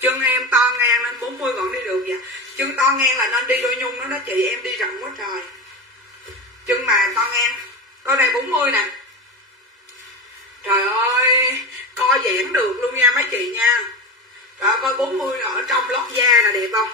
Chân em to ngang nên 40 vẫn đi được vậy? Chân to ngang là nên đi đôi nhung đó đó chị, em đi rộng quá trời. Chân mà to ngang đôi này 40 nè. Trời ơi, co giãn được luôn nha mấy chị nha. Đó coi 40 ở trong lót da là đẹp không?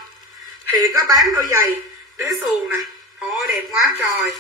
Thì có bán đôi giày, đế xuồng nè thôi đẹp quá trời.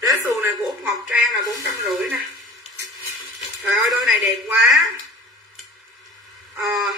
Đế xuồng này của Úc ngọc trang là bốn trăm rưỡi nè. Trời ơi đôi này đẹp quá. À,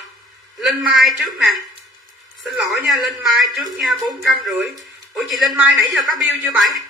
linh mai trước nè. Xin lỗi nha linh mai trước nha bốn trăm rưỡi. Ủa chị linh mai nãy giờ có bill chưa bạn?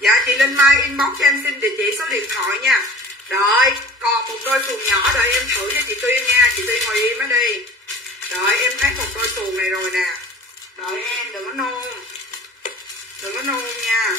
Dạ chị linh mai inbox cho em xin địa chỉ số điện thoại nha. Đợi, còn một đôi xuồng nhỏ đợi em thử cho chị Tuyên nha. Chị Tuyên ngồi im mới đi. Đợi em thấy một đôi xuồng này rồi nè. Đợi em đừng có nôn. Đừng có nôn nha.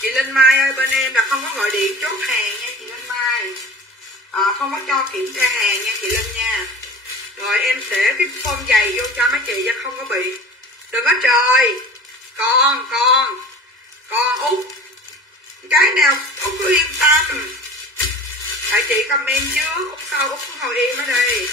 Chị Linh Mai ơi bên em là không có gọi điện chốt hàng nha chị Linh Mai. À, Không có cho kiểm tra hàng nha chị Linh nha. Rồi em sẽ cái phong giày vô cho mấy chị cho không có bị. Đừng có trời. Con, con. Con út. Cái nào út cứ yên tâm. Tại chị comment trước út sau út cứ ngồi im ở đây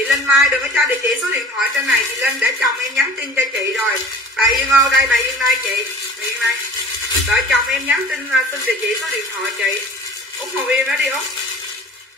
chị linh mai đừng có cho địa chỉ số điện thoại trên này. Chị linh để chồng em nhắn tin cho chị rồi. Bà yên ơi đây bà yên đây chị. Bà yên đây đợi chồng em nhắn tin à, xin địa chỉ số điện thoại chị. Út hồ yên đó đi, út.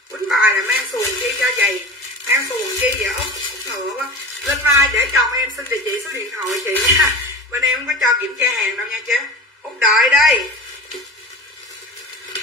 Quýnh bài là mang xuồng chi cho giày mang xuồng chi vậy út. Út ngựa quá. Linh mai để chồng em xin địa chỉ số điện thoại chị nha. Bên em không có cho kiểm tra hàng đâu nha chứ. Út đợi đây.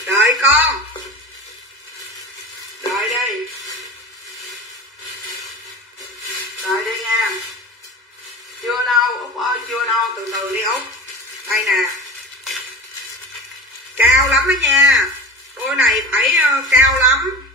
Đợi con. Đợi đây rồi, đây nha. Chưa đâu út ơi, chưa đâu từ từ đi út đây nè. Cao lắm đó nha. Đôi này phải ờ, cao lắm.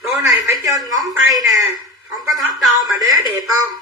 Đôi này phải trên ngón tay nè. Không có thấp đâu, mà đế đẹp không?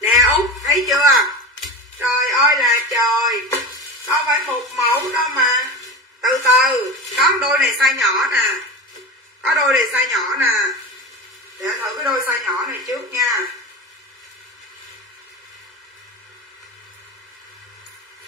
Nè út thấy chưa? Trời ơi là trời. Đâu phải một mẫu đâu mà. Từ từ, có đôi này size nhỏ nè. Có đôi này size nhỏ nè để thử cái đôi size nhỏ này trước nha.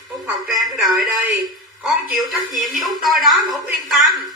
Út ngọc trang cứ đợi đây. Con chịu trách nhiệm với út đôi đó mà út yên tâm.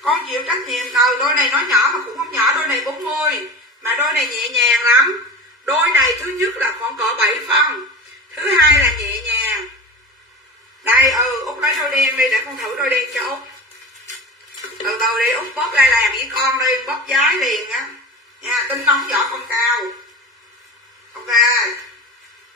Con chịu trách nhiệm. Từ đôi này nó nhỏ mà cũng không nhỏ, đôi này 40 mà đôi này nhẹ nhàng lắm. Đôi này thứ nhất là khoảng cỡ 7 phân, thứ hai là nhẹ nhàng. Đây ừ út lấy đôi đen đi để con thử đôi đen cho út từ từ đi, út bóp lai làm với con đi bóp giái liền á. Nha, tinh nóng vỏ không cao. Ok.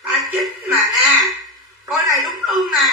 ba chín mà nè đôi này đúng luôn nè.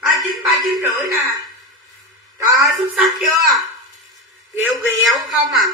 ba chín ba chín rưỡi nè. Trời ơi, xuất sắc chưa? Ghẹo ghẹo không à.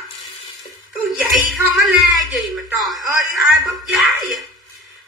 Cứ vậy không á, la gì mà trời ơi, ai bóp giá vậy?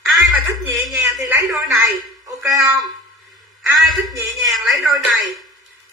Ai mà thích nhẹ nhàng thì lấy đôi này. Ok không? Ai thích nhẹ nhàng lấy đôi này?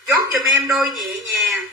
Chốt giùm em đôi nhẹ nhàng.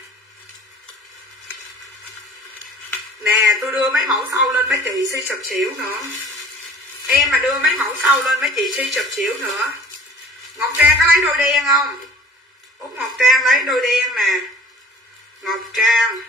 Nè tôi đưa mấy mẫu sâu lên mấy chị suy sụp xỉu nữa. Em mà đưa mấy mẫu sâu lên mấy chị suy sụp xỉu nữa. Ngọc trang có lấy đôi đen không? Út ngọc trang lấy đôi đen nè. Ngọc trang.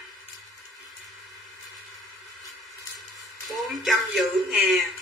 Bốn trăm giữ ngàn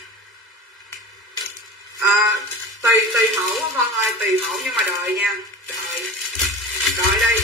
à, ờ, tùy tùy mẫu á Vân ơi tùy mẫu nhưng mà đợi nha. Đợi đợi đây,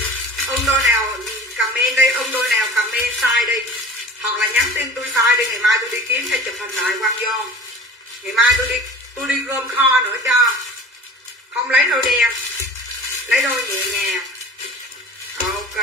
ông đôi nào comment đây, ông đôi nào comment sai đi hoặc là nhắn tin tôi sai đi, ngày mai tôi đi kiếm hay chụp hình lại quăng vô ngày mai tôi đi tôi đi gom kho nữa cho. Không lấy đôi đen, lấy đôi nhẹ nhàng. Ok,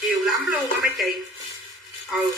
chiều lắm luôn á mấy chị. Ừ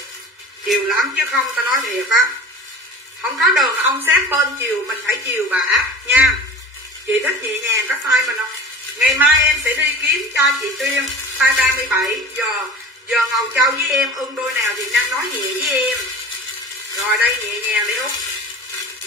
chiều lắm chứ không, tao nói thiệt á. Không có đường ông sát bên chiều, mình phải chiều bả nha. Chị thích nhẹ nhàng có sai mình không? Ngày mai em sẽ đi kiếm cho chị tuyên. Size 37 giờ giờ ngầu châu với em, ưng đôi nào thì năng nói nhẹ với em. Rồi đây, nhẹ nhàng đi út.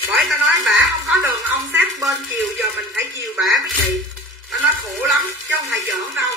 Bởi tao nói bả không có đường, ông sát bên chiều giờ mình phải chiều bả mấy chị tao nói khổ lắm, chứ không phải giỡn đâu.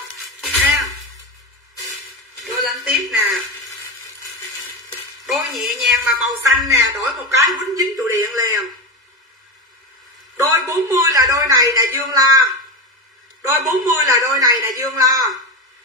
Ha. Đôi lên tiếp nè. Đôi nhẹ nhàng mà màu xanh nè, đổi một cái quýnh dính trụ điện liền. Đôi 40 là đôi này nè, dương la đôi 40 là đôi này nè dương lo.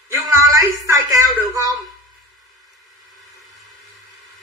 Dương lo lấy size cao được không?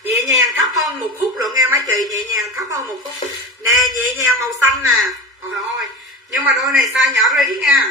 Nhẹ nhàng thấp hơn một khúc lượng nghe mấy chị? Nhẹ nhàng thấp hơn một khúc. Nè, nhẹ nhàng màu xanh nè. Trời ơi, nhưng mà đôi này size nhỏ rí nha.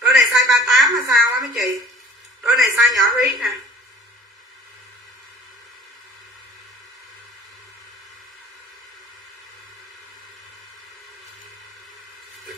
Đôi này size 38 hay sao á mấy chị? Đôi này size nhỏ rí nè.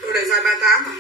Đôi này size 38 tám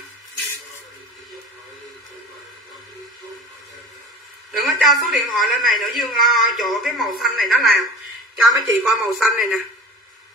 đừng có cho số điện thoại lên này nữa dương lo chỗ cái màu xanh này nó làm. Cho mấy chị coi màu xanh này nè.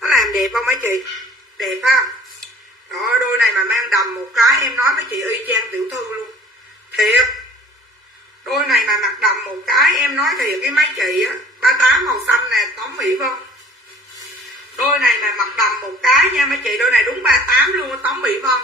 Nó làm đẹp không mấy chị? Đẹp ha. Đó đôi này mà mang đầm một cái, em nói mấy chị y chang tiểu thư luôn. Thiệt. Đôi này mà mặc đầm một cái, em nói thiệt cái mấy chị á. Ba tám màu xanh nè tống mỹ vân đôi này mà mặc đầm một cái nha mấy chị, đôi này đúng 38 luôn tống mỹ vân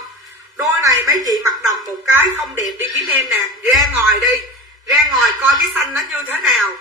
đôi này mấy chị mặc đầm một cái, không đẹp đi kiếm em nè. Ra ngoài đi ra ngoài coi cái xanh nó như thế nào.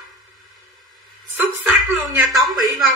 Xuất sắc luôn nha tống mỹ vân.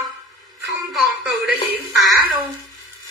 Không còn từ để diễn tả luôn.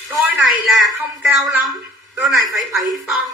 Đôi này là không cao lắm. Đôi này phải bảy phân.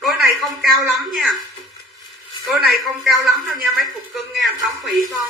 Đôi này không cao lắm nha. Đôi này không cao lắm đâu nha mấy cục cưng nha tống mỹ vân.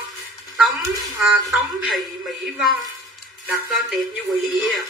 Tống à, tống thị mỹ vân. Đặt tên đẹp như quỷ vậy à.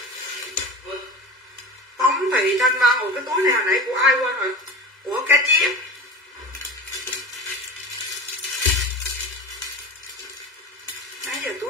tống thị thanh vân. Ủa cái túi này hồi nãy của ai quên rồi? Của cá chép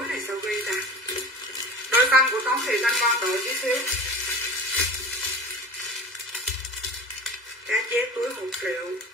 nãy giờ túi ta đôi xanh của tống thì thanh quan đợi chứ xíu cá chép túi một triệu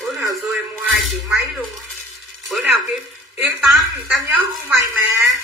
bữa nào xưa em mua hai triệu mấy luôn. Bữa nào kiếm yên tâm, tao nhớ của mày mà.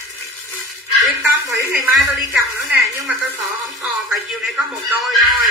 Yên tâm thủy ngày mai tao đi cầm nữa nè, nhưng mà tao sợ không còn tại chiều nay có một đôi thôi.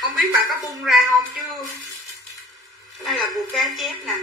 Không biết bà có bung ra không chứ. Đây là của cá chép nè.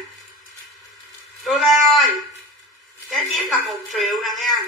Đô la ơi! Cá chép là một triệu nè nha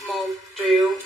một triệu.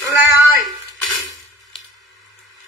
Lê ơi!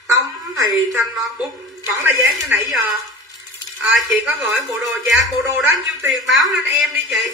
Tống thì thanh bút vẫn là giá như nãy giờ. À, chị có gửi bộ đồ giá bộ đồ đó nhiêu tiền báo lên em đi chị.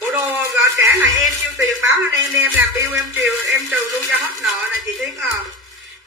Bộ đồ gọi trả lại em nhiêu tiền báo lên em em làm bill em trừ em trừ luôn cho hết nợ nè chị Tuyến à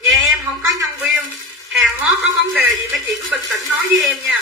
nhà em không có nhân viên. Hàng hàng hóa có vấn đề gì mấy chị cứ bình tĩnh nói với em nha.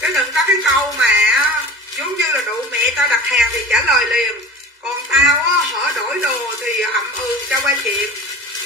Cái đừng có cái câu mà giống như là đủ mẹ tao đặt hàng thì trả lời liền. Còn tao á hở đổi đồ thì ậm ừ cho qua chuyện.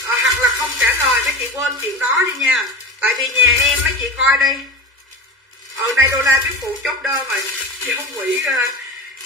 À, hoặc là không trả lời mấy chị quên chuyện đó đi nha. Tại vì nhà em mấy chị coi đi. Ờ, Ở đây đô la biết phụ chốt đơn rồi. Chị không quỷ à,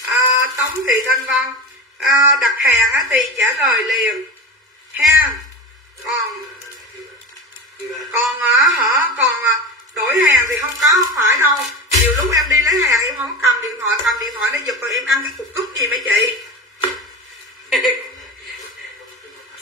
ờ, tống thị thanh văn à, đặt hàng á, thì trả lời liền. Ha? Còn còn á hả còn à, đổi hàng thì không có không phải đâu không? Cầm điện thoại, cầm điện thoại nó giật rồi em ăn cái cục cúp gì mấy chị?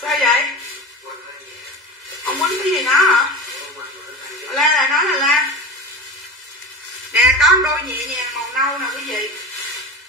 Sao vậy? Ông quýnh cái gì nó hả? La là nói là la nè, có đôi nhẹ nhàng màu nâu nè, quý vị.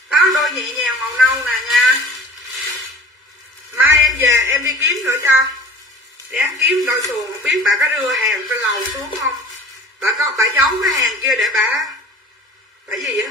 Có đôi nhẹ nhàng màu nâu nè nha. Mai em về, em đi kiếm nữa cho. Để kiếm đôi xuồng, không biết bà có đưa hàng trên lầu xuống không? Bà có, bà giấu cái hàng kia để bà bà gì vậy?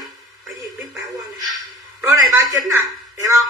Đôi này ba chín à đẹp không?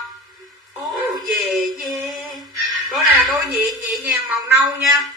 Ô oh, về yeah đôi này là đôi nhẹ nhẹ nhàng màu nâu nha.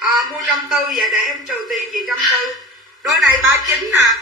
À, mua trăm tư vậy để em trừ tiền chị trăm tư. Đôi này ba chín nè.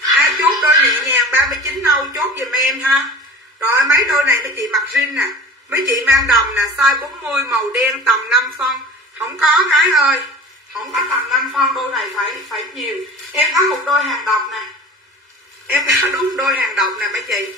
Ai chốt đôi nhẹ nhàng 39 nâu chốt giùm em ha. Rồi mấy đôi này mấy chị mặc jean nè. Mấy chị mang đồng nè size 40 màu đen tầm 5 phân. Không có cái ơi. Không có tầm 5 phân đôi này phải phải nhiều. Em có một đôi hàng độc nè. Em có đúng đôi hàng độc nè mấy chị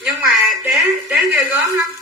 nhưng mà đế đế ghê gớm lắm.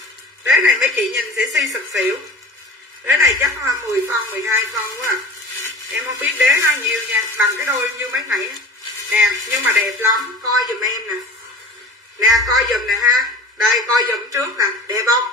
Đế này mấy chị nhìn sẽ suy sụp xỉu. Đế này chắc là 10 phân 12 phân quá à. em không biết đế nó nhiều nha, bằng cái đôi như mấy nãy nè, nhưng mà đẹp lắm, coi giùm em nè. Nè, coi giùm nè ha. Đây, coi giùm trước nè, đẹp không?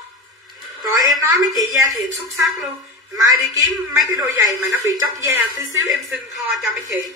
Rồi em nói mấy chị da thiệt xuất sắc luôn. Mai đi kiếm mấy cái đôi giày mà nó bị chóc da tí xíu, em xin kho cho mấy chị.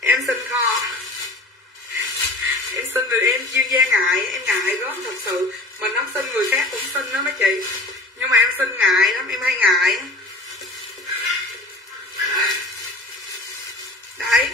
Em xin kho em xin người em chuyên gia ngại em ngại lắm thật sự. Mình không xin người khác cũng xin đó mấy chị. Nhưng mà em xin ngại lắm em hay ngại. Đấy.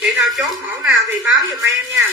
Chị nào chốt mẫu nào thì báo giùm em nha.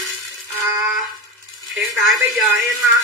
À, hiện tại bây giờ em à,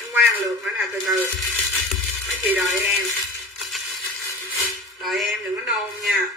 em quan lượt nữa nè từ từ. Mấy chị đợi em. Đợi em đừng có nôn nha.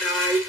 Đợi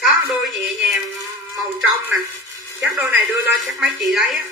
có đôi nhẹ nhàng màu trong nè. Chắc đôi này đưa lên chắc mấy chị lấy á.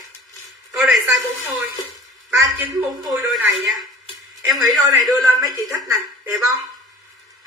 Đôi này size 40 39 40 đôi này nha. Em nghĩ đôi này đưa lên mấy chị thích nè. Đẹp không?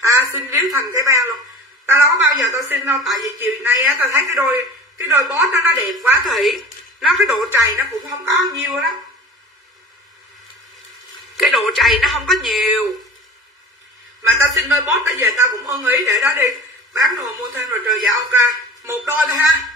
À xin liếm thành cái bao luôn. Tao đâu có bao giờ tao xin đâu. Tại vì chiều nay á, tao thấy cái đôi cái đôi bó đó nó đẹp quá thủy nó cái độ trầy nó cũng không có nhiều đó cái độ trầy nó không có nhiều. Mà tao xin đôi bót bây về tao cũng ưng ý để đó đi. Bán đồ mua thêm rồi trời dạ ok một đôi thôi ha.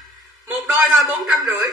Một đôi thôi bốn trăm rưỡi.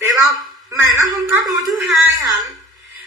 Đẹp không? Mà nó không có đôi thứ hai hạnh.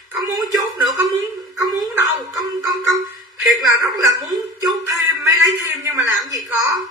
Có muốn chốt nữa có muốn có muốn đâu. Có có có. Thiệt là rất là muốn chốt thêm mới lấy thêm nhưng mà làm gì có.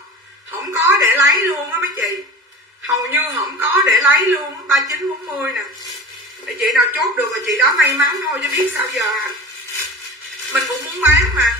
Không có để lấy luôn á mấy chị. Hầu như không có để lấy luôn ba chín bốn mươi nè. Mấy chị nào chốt được là chị đó may mắn thôi chứ biết sao giờ. À mình cũng muốn bán mà.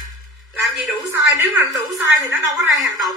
Làm gì đủ sai, nếu mà đủ sai thì nó đâu có ra hàng độc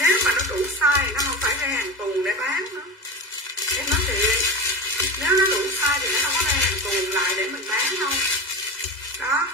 nếu mà nó đủ size, nó không phải ra hàng tuần để bán nữa. Em nói thiệt. Nếu nó đủ size thì nó không có ra hàng tuần lại để mình bán đâu. Đó.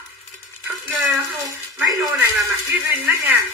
Thật ghê lắm luôn mấy đôi này là mặc với rin đó nha.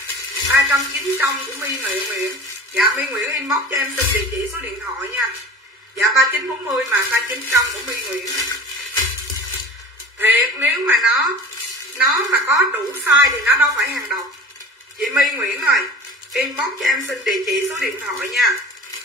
ba trăm chín trăm của mi nguyễn nguyễn. Dạ mi nguyễn inbox cho em xin địa chỉ số điện thoại nha. Dạ ba chín bốn mươi mà ba chín trăm của mi nguyễn. Thiệt, nếu mà nó nó mà có đủ size thì nó đâu phải hàng độc. Chị my nguyễn rồi inbox cho em xin địa chỉ số điện thoại nha.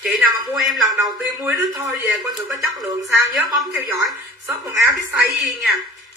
Chị nào mà mua em lần đầu tiên mua ít thôi, về coi thử có chất lượng sao. Nhớ bấm theo dõi, shop quần áo biết size gì nha.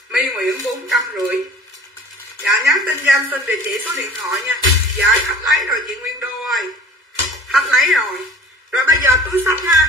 My nguyễn, bốn trăm rưỡi. Dạ nhắn tin cho em xin địa chỉ số điện thoại nha. Dạ khách lấy rồi, chị nguyên đô ơi khách lấy rồi. Rồi bây giờ túi sách ha.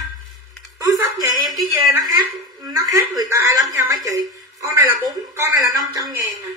Túi sách nhà em cái da nó khác nó khác người ta lắm nha mấy chị. Con này là bốn, con này là 500 ngàn nè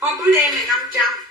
con túi đen này 500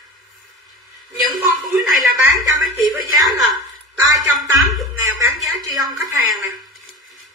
những con túi này là bán cho mấy chị với giá là 380 ngàn, bán giá tri ân khách hàng nè.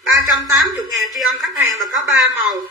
380 ngàn tri ân khách hàng và có 3 màu.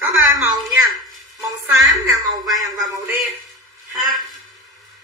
Có 3 màu nha, màu xám nè, màu vàng và màu đen. Ha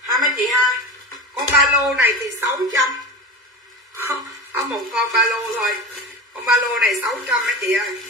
ha mấy chị ha. Con ba lô này thì 600 có một con ba lô thôi. Con ba lô này 600 mấy chị ơi.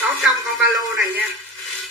600 con ba lô này nha.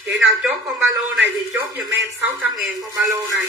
Chị nào chốt con ba lô này thì chốt giùm em 600 ngàn con ba lô này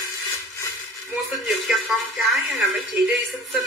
mua sinh nhật cho con cái hay là mấy chị đi sinh sinh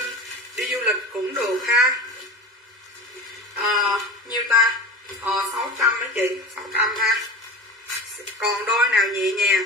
đi du lịch cũng được ha. À, nhiêu ta? Ờ, 600 mấy chị 600 ha. Còn đôi nào nhẹ nhàng?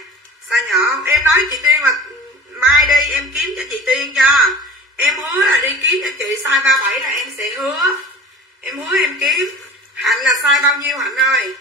Size nhỏ? Em nói chị Tiên là mai đi em kiếm cho chị Tiên cho. Em hứa là đi kiếm cho chị size 37 là em sẽ hứa. Em hứa em kiếm. Hạnh là size bao nhiêu hạnh ơi?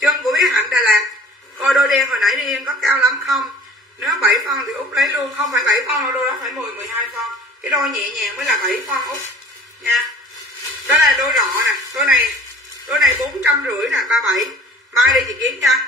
Chân của biết hạnh Đà Lạt coi đôi đen hồi nãy đi em có cao lắm không? Nếu 7 phân thì út lấy luôn, không phải 7 phân đâu đôi đó phải 10 12 phân. Cái đôi nhẹ nhàng mới là 7 phân út, nha. Đó là đôi rọ nè đôi này đôi này bốn trăm rưỡi nè, ba bảy. Mai đi chị kiếm nha.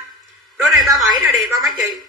Đôi này ba bảy là đẹp không mấy chị?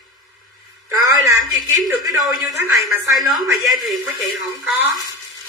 Trời ơi, làm gì kiếm được cái đôi như thế này mà size lớn mà dây thiệt của chị không có.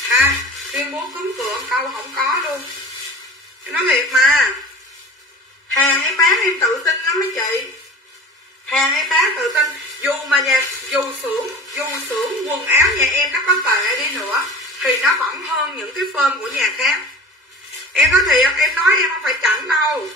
Ha, tuyên bố cứng cửa câu không có luôn. Nó thiệt mà. Hàng em bán em tự tin lắm mấy chị hàng em bán tự tin, dù mà nhà, dù xưởng dù xưởng quần áo nhà em nó có tệ đi nữa, thì nó vẫn hơn những cái phơm của nhà khác. Em nói thiệt, em nói em không phải chảnh đâu.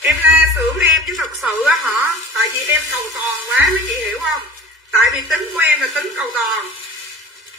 Em la xưởng em chứ thật sự á hả? Tại vì em cầu toàn quá, mấy chị hiểu không? Tại vì tính của em là tính cầu toàn.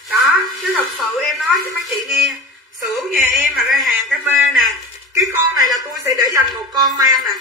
Đó, chứ thật sự em nói cho mấy chị nghe, xưởng nhà em mà ra hàng cái mê nè, cái con này là tôi sẽ để dành một con mang nè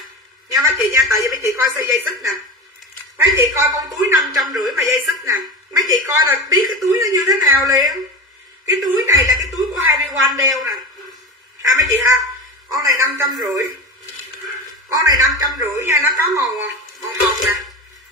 nha mấy chị nha tại vì mấy chị coi xây dây xích nè. Mấy chị coi con túi năm trăm rưỡi mà dây xích nè. Mấy chị coi là biết cái túi nó như thế nào liền. Cái túi này là cái túi của Harry One đeo nè. Ha mấy chị ha con này năm trăm rưỡi. Con này năm trăm rưỡi nha nó có màu à, màu hồng nè.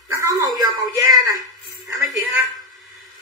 Nó có màu giờ màu da nè. Ha mấy chị ha.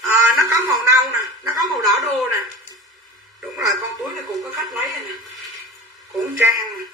À, nó có màu nâu nè nó có màu đỏ đô nè. Đúng rồi con túi này cũng có khách lấy nè. Cũng trang nè.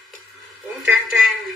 Cũng trang trang nè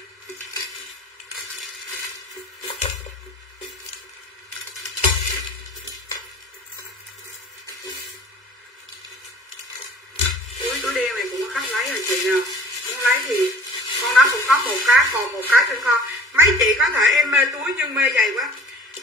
túi túi đen này cũng có khách lấy rồi chị nào muốn lấy thì con đó cũng có một cái, còn một cái trên kho. Mấy chị có thể em mê túi nhưng mê dày quá.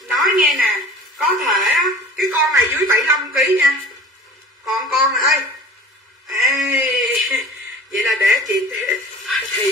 Nói nghe nè, có thể cái con này dưới 75 kg nha. Còn con này ơi ê! Vậy là để chị thì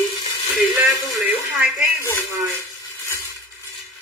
thì lê tu liễu hai cái quần rồi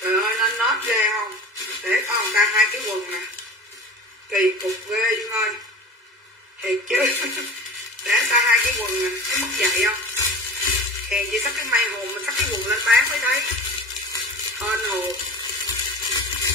trời ơi nên nót ghê không? Để con ta hai cái quần nè. Kỳ cục ghê Dương ơi. Thiệt chứ. Để ta hai cái quần nè. Cái mất dậy không? Hèn gì sắp cái may hồn mình sắp cái quần lên bán mới thấy. Hên hồ.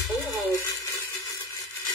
Hú hồ.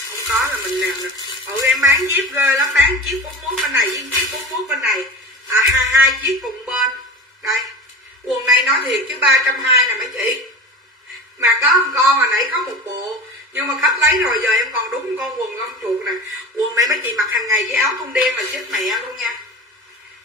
Không có là mình làm nè ừ em bán dép ghê lắm. Bán chiếc 41 bên này với chiếc 41 bên này à hai, hai chiếc cùng bên. Đây quần này nói thiệt chứ ba trăm hai nè mấy chị. Mà có một con hồi nãy có một bộ nhưng mà khách lấy rồi giờ em còn đúng con quần lông chuột nè. Quần này mấy chị mặc hàng ngày với áo thun đen là chết mẹ luôn nha.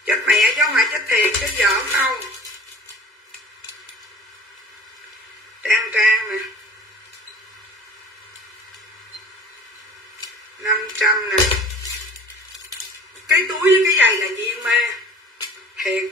Chết mẹ chứ không phải chết thiệt chết giỡn đâu. Trang trang nè. 500 nè. Cái túi với cái giày là chị mê thiệt.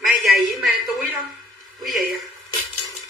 Mê giày với mê túi lắm. Quý vị à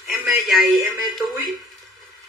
em mê giày em mê túi.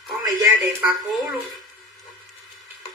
Con này da đẹp bà cố luôn.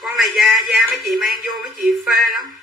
Con này da da mấy chị mang vô mấy chị phê lắm.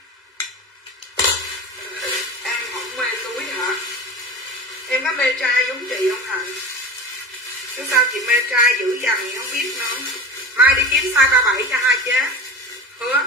Em không mê túi hả? Em có mê trai giống chị không hả? Chứ sao chị mê trai dữ dằn không biết nữa. Mai đi kiếm size 37 cho hai chế. Hứa.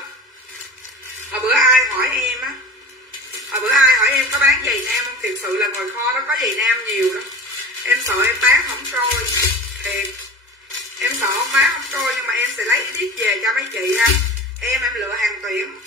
Hồi bữa ai hỏi em á hồi bữa ai hỏi em có bán giày nam không? Thiệt sự là ngoài kho đó có giày nam nhiều lắm. Em sợ em bán không trôi. Thiệt. Em sợ không bán không trôi, nhưng mà em sẽ lấy ít về cho mấy chị ha. Em em lựa hàng tuyển.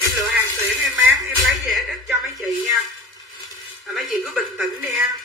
Em lựa hàng tuyển, em bán, em lấy về ít cho mấy chị nha. Mà mấy chị cứ bình tĩnh đi ha.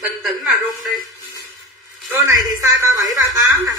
Bình tĩnh mà rung đi. Đôi này thì size 37 38 nè.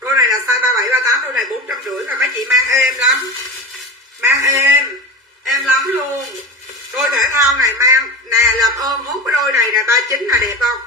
Đôi này là size 37 38 đôi này 450 rồi mấy chị mang êm lắm. Mang êm em lắm luôn. Đôi thể thao này mang, nè, làm ơn hút cái đôi này này ba chín là đẹp không?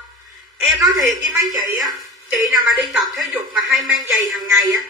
Em nói thiệt với mấy chị á, chị nào mà đi tập thể dục mà hay mang giày hàng ngày á,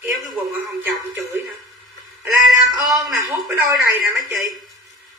kéo cái quần ở hồng chồng chửi nữa. Là làm ơn nè hút cái đôi này nè mấy chị.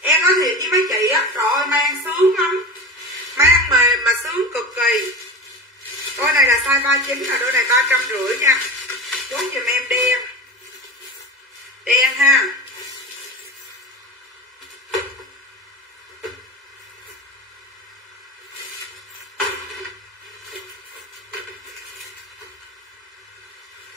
Em nói thiệt với mấy chị á, trời ơi, mang sướng lắm. Mang mềm mà sướng cực kỳ. Đôi này là size 39 là đôi này ba trăm rưỡi nha. Chốt giùm em đen. Đen ha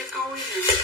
cho coi nè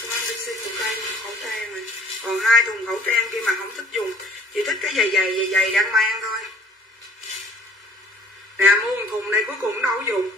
Xuân đi xin một cây khẩu trang này còn hai thùng khẩu trang kia mà không thích dùng chỉ thích cái giày giày giày giày đang mang thôi nè mua một thùng này cuối cùng đâu có dùng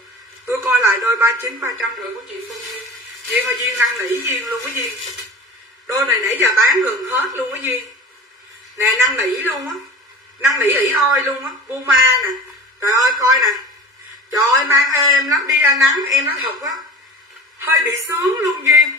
tôi coi lại đôi ba chín ba trăm rưỡi của chị Phương Duyên Duyên ơi Duyên năn nỉ Duyên luôn cái Duyên đôi này nãy giờ bán gần hết luôn cái Duyên nè năn nỉ luôn á năn nỉ ỉ oi luôn á Puma nè trời ơi coi nè trời ơi mang êm lắm đi ra nắng em nói thật á hơi bị sướng luôn Duyên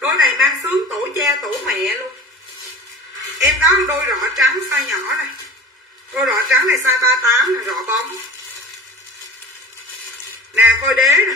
đôi này mang sướng tổ cha tổ mẹ luôn em có một đôi rọ trắng size nhỏ này đôi rọ trắng này size 38 là rọ bóng nè coi đế nè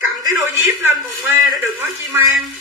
cầm cái đôi dép lên còn mê để đừng nói chi mang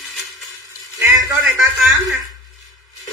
nè đôi này 38 nè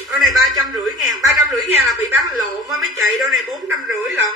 đôi này ba trăm rưỡi ngàn ba trăm rưỡi ngàn là bị bán mới chạy mấy đôi này bốn năm rưỡi lận.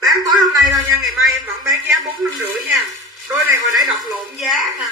Bán tối hôm nay thôi nha ngày mai em vẫn bán giá bốn năm rưỡi nha. Đôi này hồi nãy đọc lộn giá nè.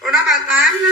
Đôi đó ba tám đó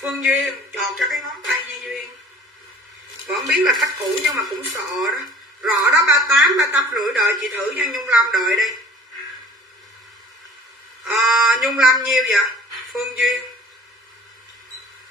Phương Duyên chọt cho cái ngón tay nha Duyên. Vẫn biết là khách cũ nhưng mà cũng sợ đó. Rõ đó 38, 38 rưỡi đợi chị thử nha Nhung Lâm đợi đây. À, Nhung Lâm nhiêu vậy? Phương Duyên.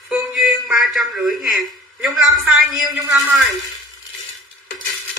Phương Duyên 350 ngàn. Nhung Lâm sai nhiêu Nhung Lâm ơi.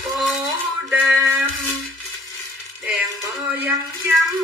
Ô đêm, Đèn mơ vắng vắng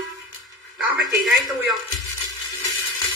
Đó, mấy chị thấy tôi không?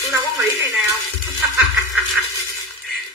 Tôi đâu có nghĩ ngày nào.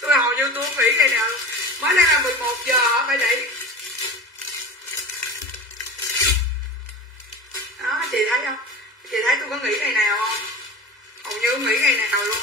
Tôi hầu như tôi không nghĩ ngày nào. Luôn Mới đây là 11 giờ, phải vậy Đó chị thấy không? Chị thấy tôi có nghĩ ngày nào không? Hầu như nghĩ ngày nào luôn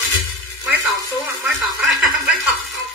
Mới tọt xuống, mới tọt Mới tọt không.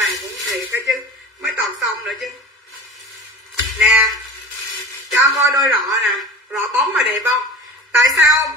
Vàng cũng thiệt cái chứ. Mới tọt xong nữa chứ. Nè Cho coi đôi rọ nè. Rọ bóng mà đẹp không? Tại sao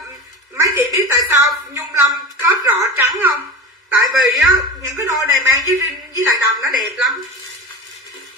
Mấy chị biết tại sao Nhung Lâm có rọ trắng không? Tại vì á Những cái đôi này mang với, với lại đầm nó đẹp lắm.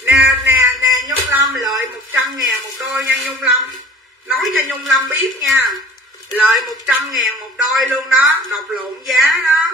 Nè nè nè Nhung Lâm lợi 100 ngàn một đôi nha Nhung Lâm. Nói cho Nhung Lâm biết nha. Lợi 100 ngàn một đôi luôn đó. Đọc lộn giá đó.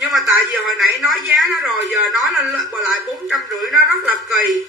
Nhưng mà tại vì hồi nãy nói giá nó rồi, Giờ nói lên lại 450 nó rất là kỳ.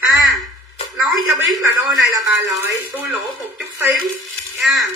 Ha Nói cho biết là đôi này là bà lợi, Tôi lỗ một chút xíu, Nha.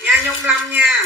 Nha Nhung Lâm nha.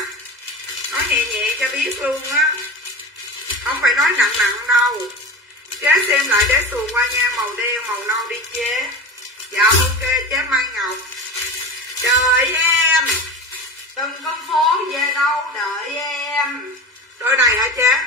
Nói nhẹ nhẹ cho biết luôn á. Không phải nói nặng nặng đâu. Chế xem lại đế xuồng qua nha, Màu đen, màu nâu đi chế. Dạ ok, chế Mai Ngọc. Đợi em. Từng con phố về đâu đợi em? Đôi này hả chế?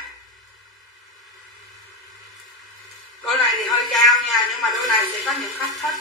Đôi này thì hơi cao nha Nhưng mà đôi này sẽ có những khách thích.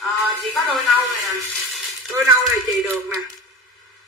À, Chỉ có đôi nâu này nè. Đôi nâu này chị được nè.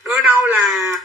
Đôi nâu là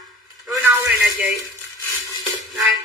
Đôi nâu này nè chị. Đây.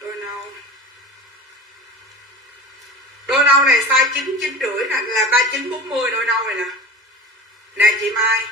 Đôi nâu. Đôi nâu này size 9, 9 rưỡi nè Là 39, 40 đôi nâu này nè. Nè chị Mai.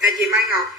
Nè chị Mai Ngọc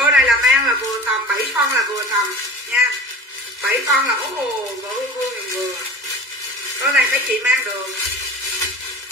cô này là mang là vừa tầm 7 phân là vừa tầm, nha. 7 phân là, ồ vừa vừa vừa vừa. Cô này mấy chị mang được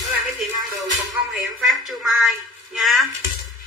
cô này mấy chị mang được Còn không hẹn phát trưa mai, nha.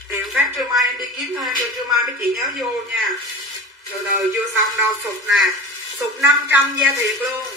Hẹn phát trưa mai, em đi kiếm thôi cho trưa mai, mấy chị nhớ vô nha. Rồi đời chưa xong đâu Sụt nè. Sụt 500 gia thiệt luôn.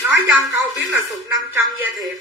Nói trăm câu biết là sụt 500 gia thiệt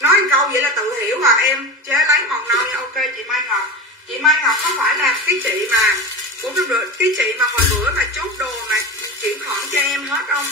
nói câu vậy là tự hiểu à em. Chế lấy màu nâu nha, ok, chị Mai Ngọc chị Mai Ngọc có phải là cái chị mà bốn trăm rưỡi cái chị mà hồi bữa mà chốt đồ mà chuyển khoản cho em hết không?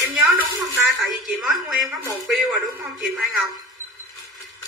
Em nhớ đúng không ta? Tại vì chị mới mua em có một bill rồi đúng không chị Mai Ngọc?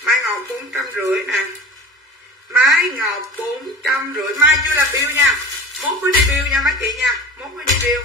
Mai Ngọc bốn trăm rưỡi nè. Mai Ngọc bốn trăm rưỡi. Mai chưa là bill nha. Mốt mới đi bill nha mấy chị nha. Mốt mới đi bill.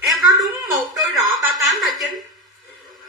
Em có đúng một đôi rọ 38 39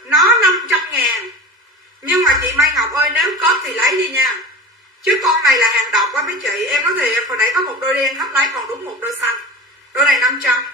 Nó 500 ngàn. Nhưng mà chị Mai Ngọc ơi, nếu có thì lấy đi nha chứ con này là hàng độc quá mấy chị. Em nói thiệt, hồi nãy có một đôi đen hấp lấy còn đúng một đôi xanh. Đôi này 500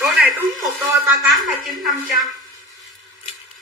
đôi này đúng một đôi 38 39 500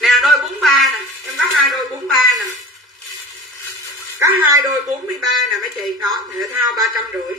nè, đôi 43 nè. Em có hai đôi 43 nè. Có hai đôi 43 nè mấy chị. Đó thể thao ba trăm rưỡi.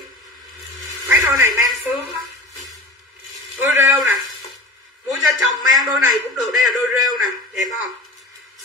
Mấy đôi này mang sướng lắm. Đôi rêu nè. Mua cho chồng mang đôi này cũng được. Đây là đôi rêu nè. Đẹp không?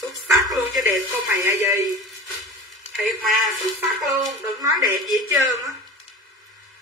Xuất sắc luôn chứ đẹp con mẹ gì thiệt mà, xuất sắc luôn, đừng nói đẹp gì hết trơn á.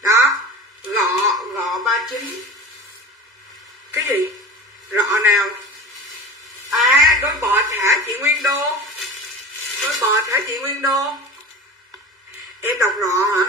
Đó. gọ gọ ba chín. Cái gì? Rọ nào? À đôi bò thả chị nguyên đô. Đôi bò thả chị nguyên đô. Em đọc rọ hả?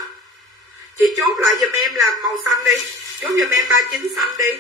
Chị chốt lại giùm em là màu xanh đi. Chốt giùm em 39 xanh đi.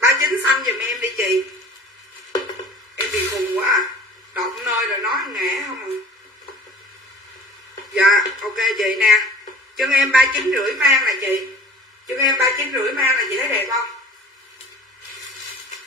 39 xanh giùm em đi chị. Em bị khùng quá à. Đọc nơi rồi nói ngã không à dạ ok chị nè. Chân em ba chín rưỡi mang nè chị. Chân em ba chín rưỡi mang là chị thấy đẹp không?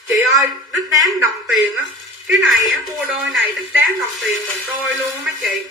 Chị ơi đích đáng đồng tiền á. Cái này á mua đôi này đích đáng đồng tiền một đôi luôn á mấy chị.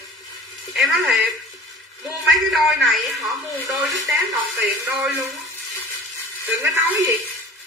Em nói thiệt mua mấy cái đôi này á, họ mua đôi đích đáng đồng tiền đôi luôn á. Đừng có nói gì.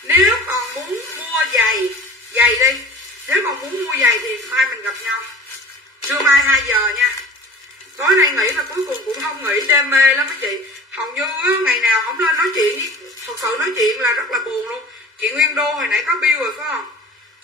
Nếu còn muốn mua giày giày đi. Nếu còn muốn mua giày thì mai mình gặp nhau. Trưa mai 2 giờ nha tối nay nghỉ mà cuối cùng cũng không nghỉ đam mê lắm mấy chị? Hầu như ngày nào không lên nói chuyện thật sự nói chuyện là rất là buồn luôn. Chị Nguyên Đô hồi nãy có bill rồi, phải không?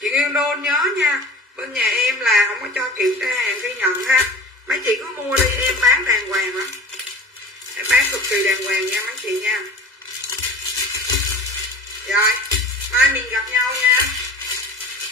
Chị Nguyên Đô nhớ nha, bên nhà em là không có cho kiểm tra hàng khi nhận ha. Mấy chị cứ mua đi, em bán đàng hoàng lắm. Em bán cực kỳ đàng hoàng nha mấy chị nha. Rồi, mai mình gặp nhau nha.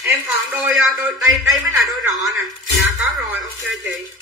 Em còn đôi đôi, đây đây mới là đôi rọ nè. Dạ có rồi, ok chị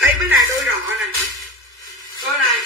đây mới là đôi rọ nè đôi này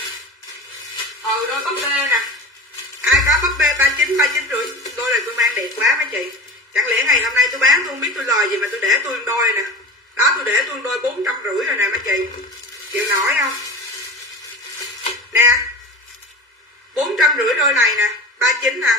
ừ đôi bắp bê nè. Ai có bắp bê ba chín ba chín rưỡi? Đôi này tôi mang đẹp quá mấy chị. Chẳng lẽ ngày hôm nay tôi bán tôi không biết tôi lời gì mà tôi để tôi đôi nè. Đó, tôi để tôi đôi bốn trăm rưỡi rồi nè mấy chị. Chịu nổi không? Nè, bốn trăm rưỡi đôi này nè, ba chín nè.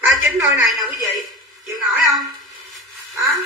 Ba chín đôi này nè quý vị. Chịu nổi không? Đó.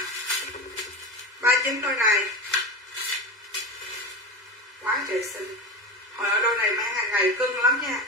Ba chín đôi này quá trời xinh. Hồi ở đôi này mang hàng ngày cưng lắm nha.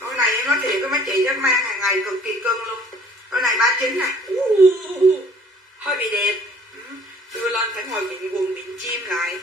Đôi này em nói thiệt với mấy chị chắc mang hàng ngày cực kỳ cưng luôn. Đôi này ba chín nè. Hơi bị đẹp. Ừ. Đưa lên phải ngồi miệng quần miệng chim lại.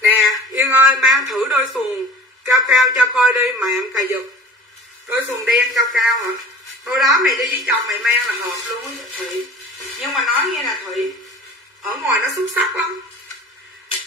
Nè, yên ơi, mang thử đôi xuồng cao cao cho coi đi mạng cà giật. Đôi xuồng đen cao cao hả? Đôi đó mày đi với chồng mày mang là hợp luôn á, thủy. Nhưng mà nói nghe là thủy, ở ngoài nó xuất sắc lắm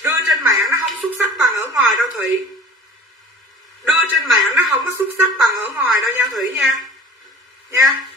đưa trên mạng nó không xuất sắc bằng ở ngoài đâu thủy đưa trên mạng nó không có xuất sắc bằng ở ngoài đâu nha thủy nha. Nha.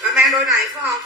Rồi mang đôi này, phải không?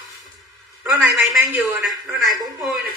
Đôi này mày mang dừa nè, đôi này 40 nè.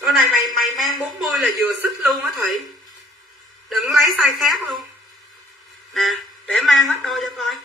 Đôi này mày mày mang 40 là vừa xích luôn á thủy đừng lấy size khác luôn. Nè, để mang hết đôi cho coi.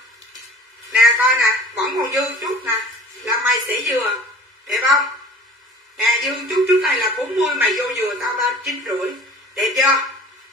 Nè coi nè vẫn còn dư chút nè, là mày sẽ dừa. Đẹp không? Nè dư chút trước này là 40 mày vô vừa tao ba chín rưỡi. Đẹp chưa?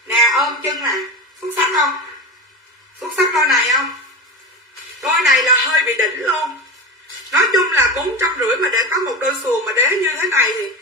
Nè, ôm chân nè. Xuất sắc không? Xuất sắc đôi này không? Đôi này là hơi bị đỉnh luôn. Nói chung là bốn trăm rưỡi mà để có một đôi xuồng mà đế như thế này thì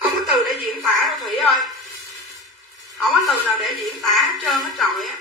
không có từ để diễn tả đâu, thủy ơi. Không có từ nào để diễn tả hết trơn, hết trọi á.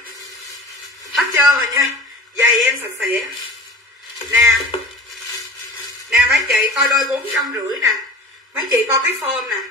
Hết trơn rồi nha. Giày em sạch sẽ. Nè. Nè, mấy chị coi đôi bốn trăm rưỡi nè mấy chị coi cái phơm nè,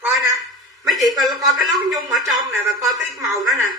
coi nè. Mấy chị coi coi cái lót nhung ở trong nè và coi cái màu đó nè.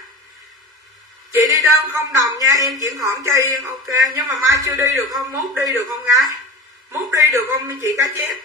Chị đi đơn không đồng nha, em chuyển khoản cho yên, ok. Nhưng mà mai chưa đi được không, mốt đi được không gái? Mốt đi được không chị cá chép?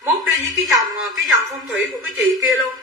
Mốt đi với cái dòng ờ, cái dòng phong thủy của cái chị kia luôn.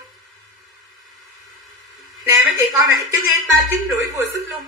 Nè, mấy chị coi này chân em ba chín rưỡi vừa sức luôn.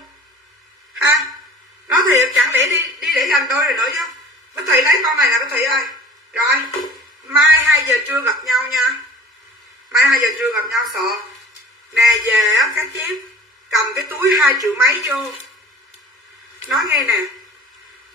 Ha? Nói thiệt, chẳng lẽ đi đi để gần đôi rồi nữa chứ? Bích thủy lấy con này là bích thủy ơi. Rồi mai 2 giờ trưa gặp nhau nha. Mai 2 giờ trưa gặp nhau sợ. Nè về á các chép. Cầm cái túi hai triệu mấy vô. Nói nghe nè.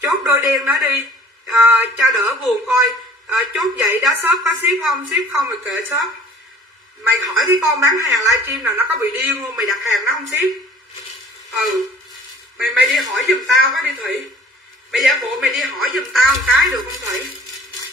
Chốt đôi đen nó đi. À, cho đỡ buồn coi. À, chốt vậy đó shop có ship không? Ship không thì kệ shop. Mày hỏi cái con bán hàng livestream nào nó có bị điên không? Mày đặt hàng nó không ship. Ừ. Mày mày đi hỏi giùm tao cái đi thủy. Bây giờ bộ mày đi hỏi giùm tao một cái được không thủy?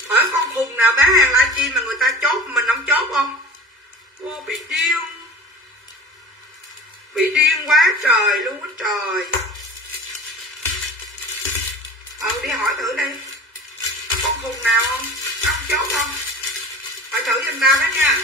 Hỏi con khùng nào bán hàng livestream mà người ta chốt mình không chốt không? Ô, bị điên. Bị điên quá trời luôn á trời. Ừ đi hỏi thử đi. Con khùng nào không? Nó không chốt không? Hỏi thử giùm tao đó nha.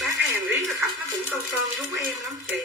Bán hàng riết cho khách nó cũng tơn tơn giống em lắm chị.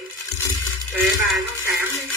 Kệ bà, thông cảm đi.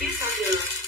Biết sao giờ?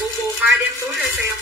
Bù bù mai đem túi ra xem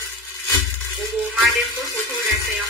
bù bù mai đem túi của tôi ra xem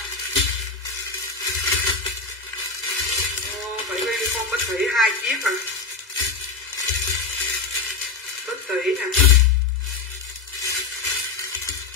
ô phải đi con bích thủy hai chiếc à. rồi thủy nè.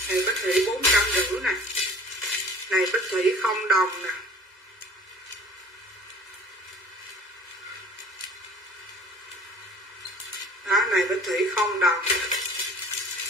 Này bích thủy bốn trăm rưỡi nè. Này bích thủy không đồng nè. Đó này bích thủy không đồng.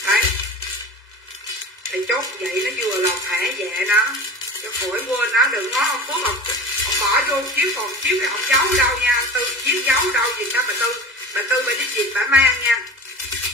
Đấy thì chốt vậy nó vừa lòng thẻ dạ nó cho khỏi quên nó đừng nói ông phước ông, ông bỏ vô chiếc còn chiếc này ông giấu đâu nha anh tư chiếc giấu đâu gì sao bà tư bà tư bà đi chuyện bà mang nha.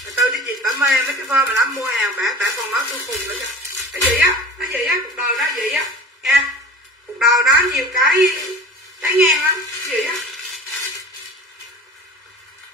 Bà tư đi chuyện bà mê mấy cái vơ mà lắm mua hàng bà bà còn nói tôi khùng nữa chứ cái gì á nó gì á cuộc đời nó gì á nha. Cuộc đời đó nhiều cái trái ngang lắm cái gì á.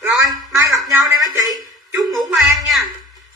Rồi mai gặp nhau đây mấy chị. Chúc ngủ ngoan nha.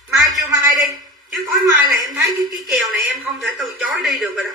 Mai chưa mai đi chứ tối mai là em thấy cái cái kèo này em không thể từ chối đi được rồi đó.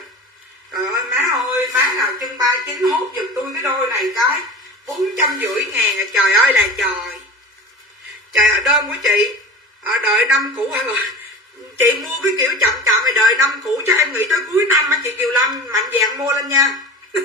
Trời ơi, má ơi, má nào chân ba chín hốt giùm tôi cái đôi này cái. Bốn trăm rưỡi ngàn à trời ơi là trời. Trời ơi đơn của chị, ở đợi năm cũ hay rồi. Chị mua cái kiểu chậm chậm này đợi năm cũ cho em nghĩ tới cuối năm á, chị Kiều Lâm, mạnh dạng mua lên nha.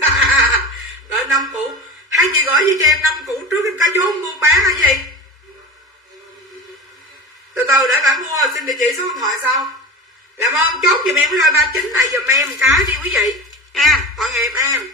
Đợi năm cũ. Hay chị gửi cho em năm cũ trước cái có vốn buôn bán hay gì? Từ từ để bạn mua, xin địa chỉ số điện thoại sau. Làm ơn chốt giùm em cái đôi 39 này giùm em một cái đi quý vị. Nha, tội nghiệp em.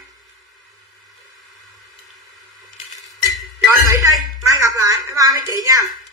Rồi, nghỉ đi. Mai gặp lại. Bye bye mấy chị nha.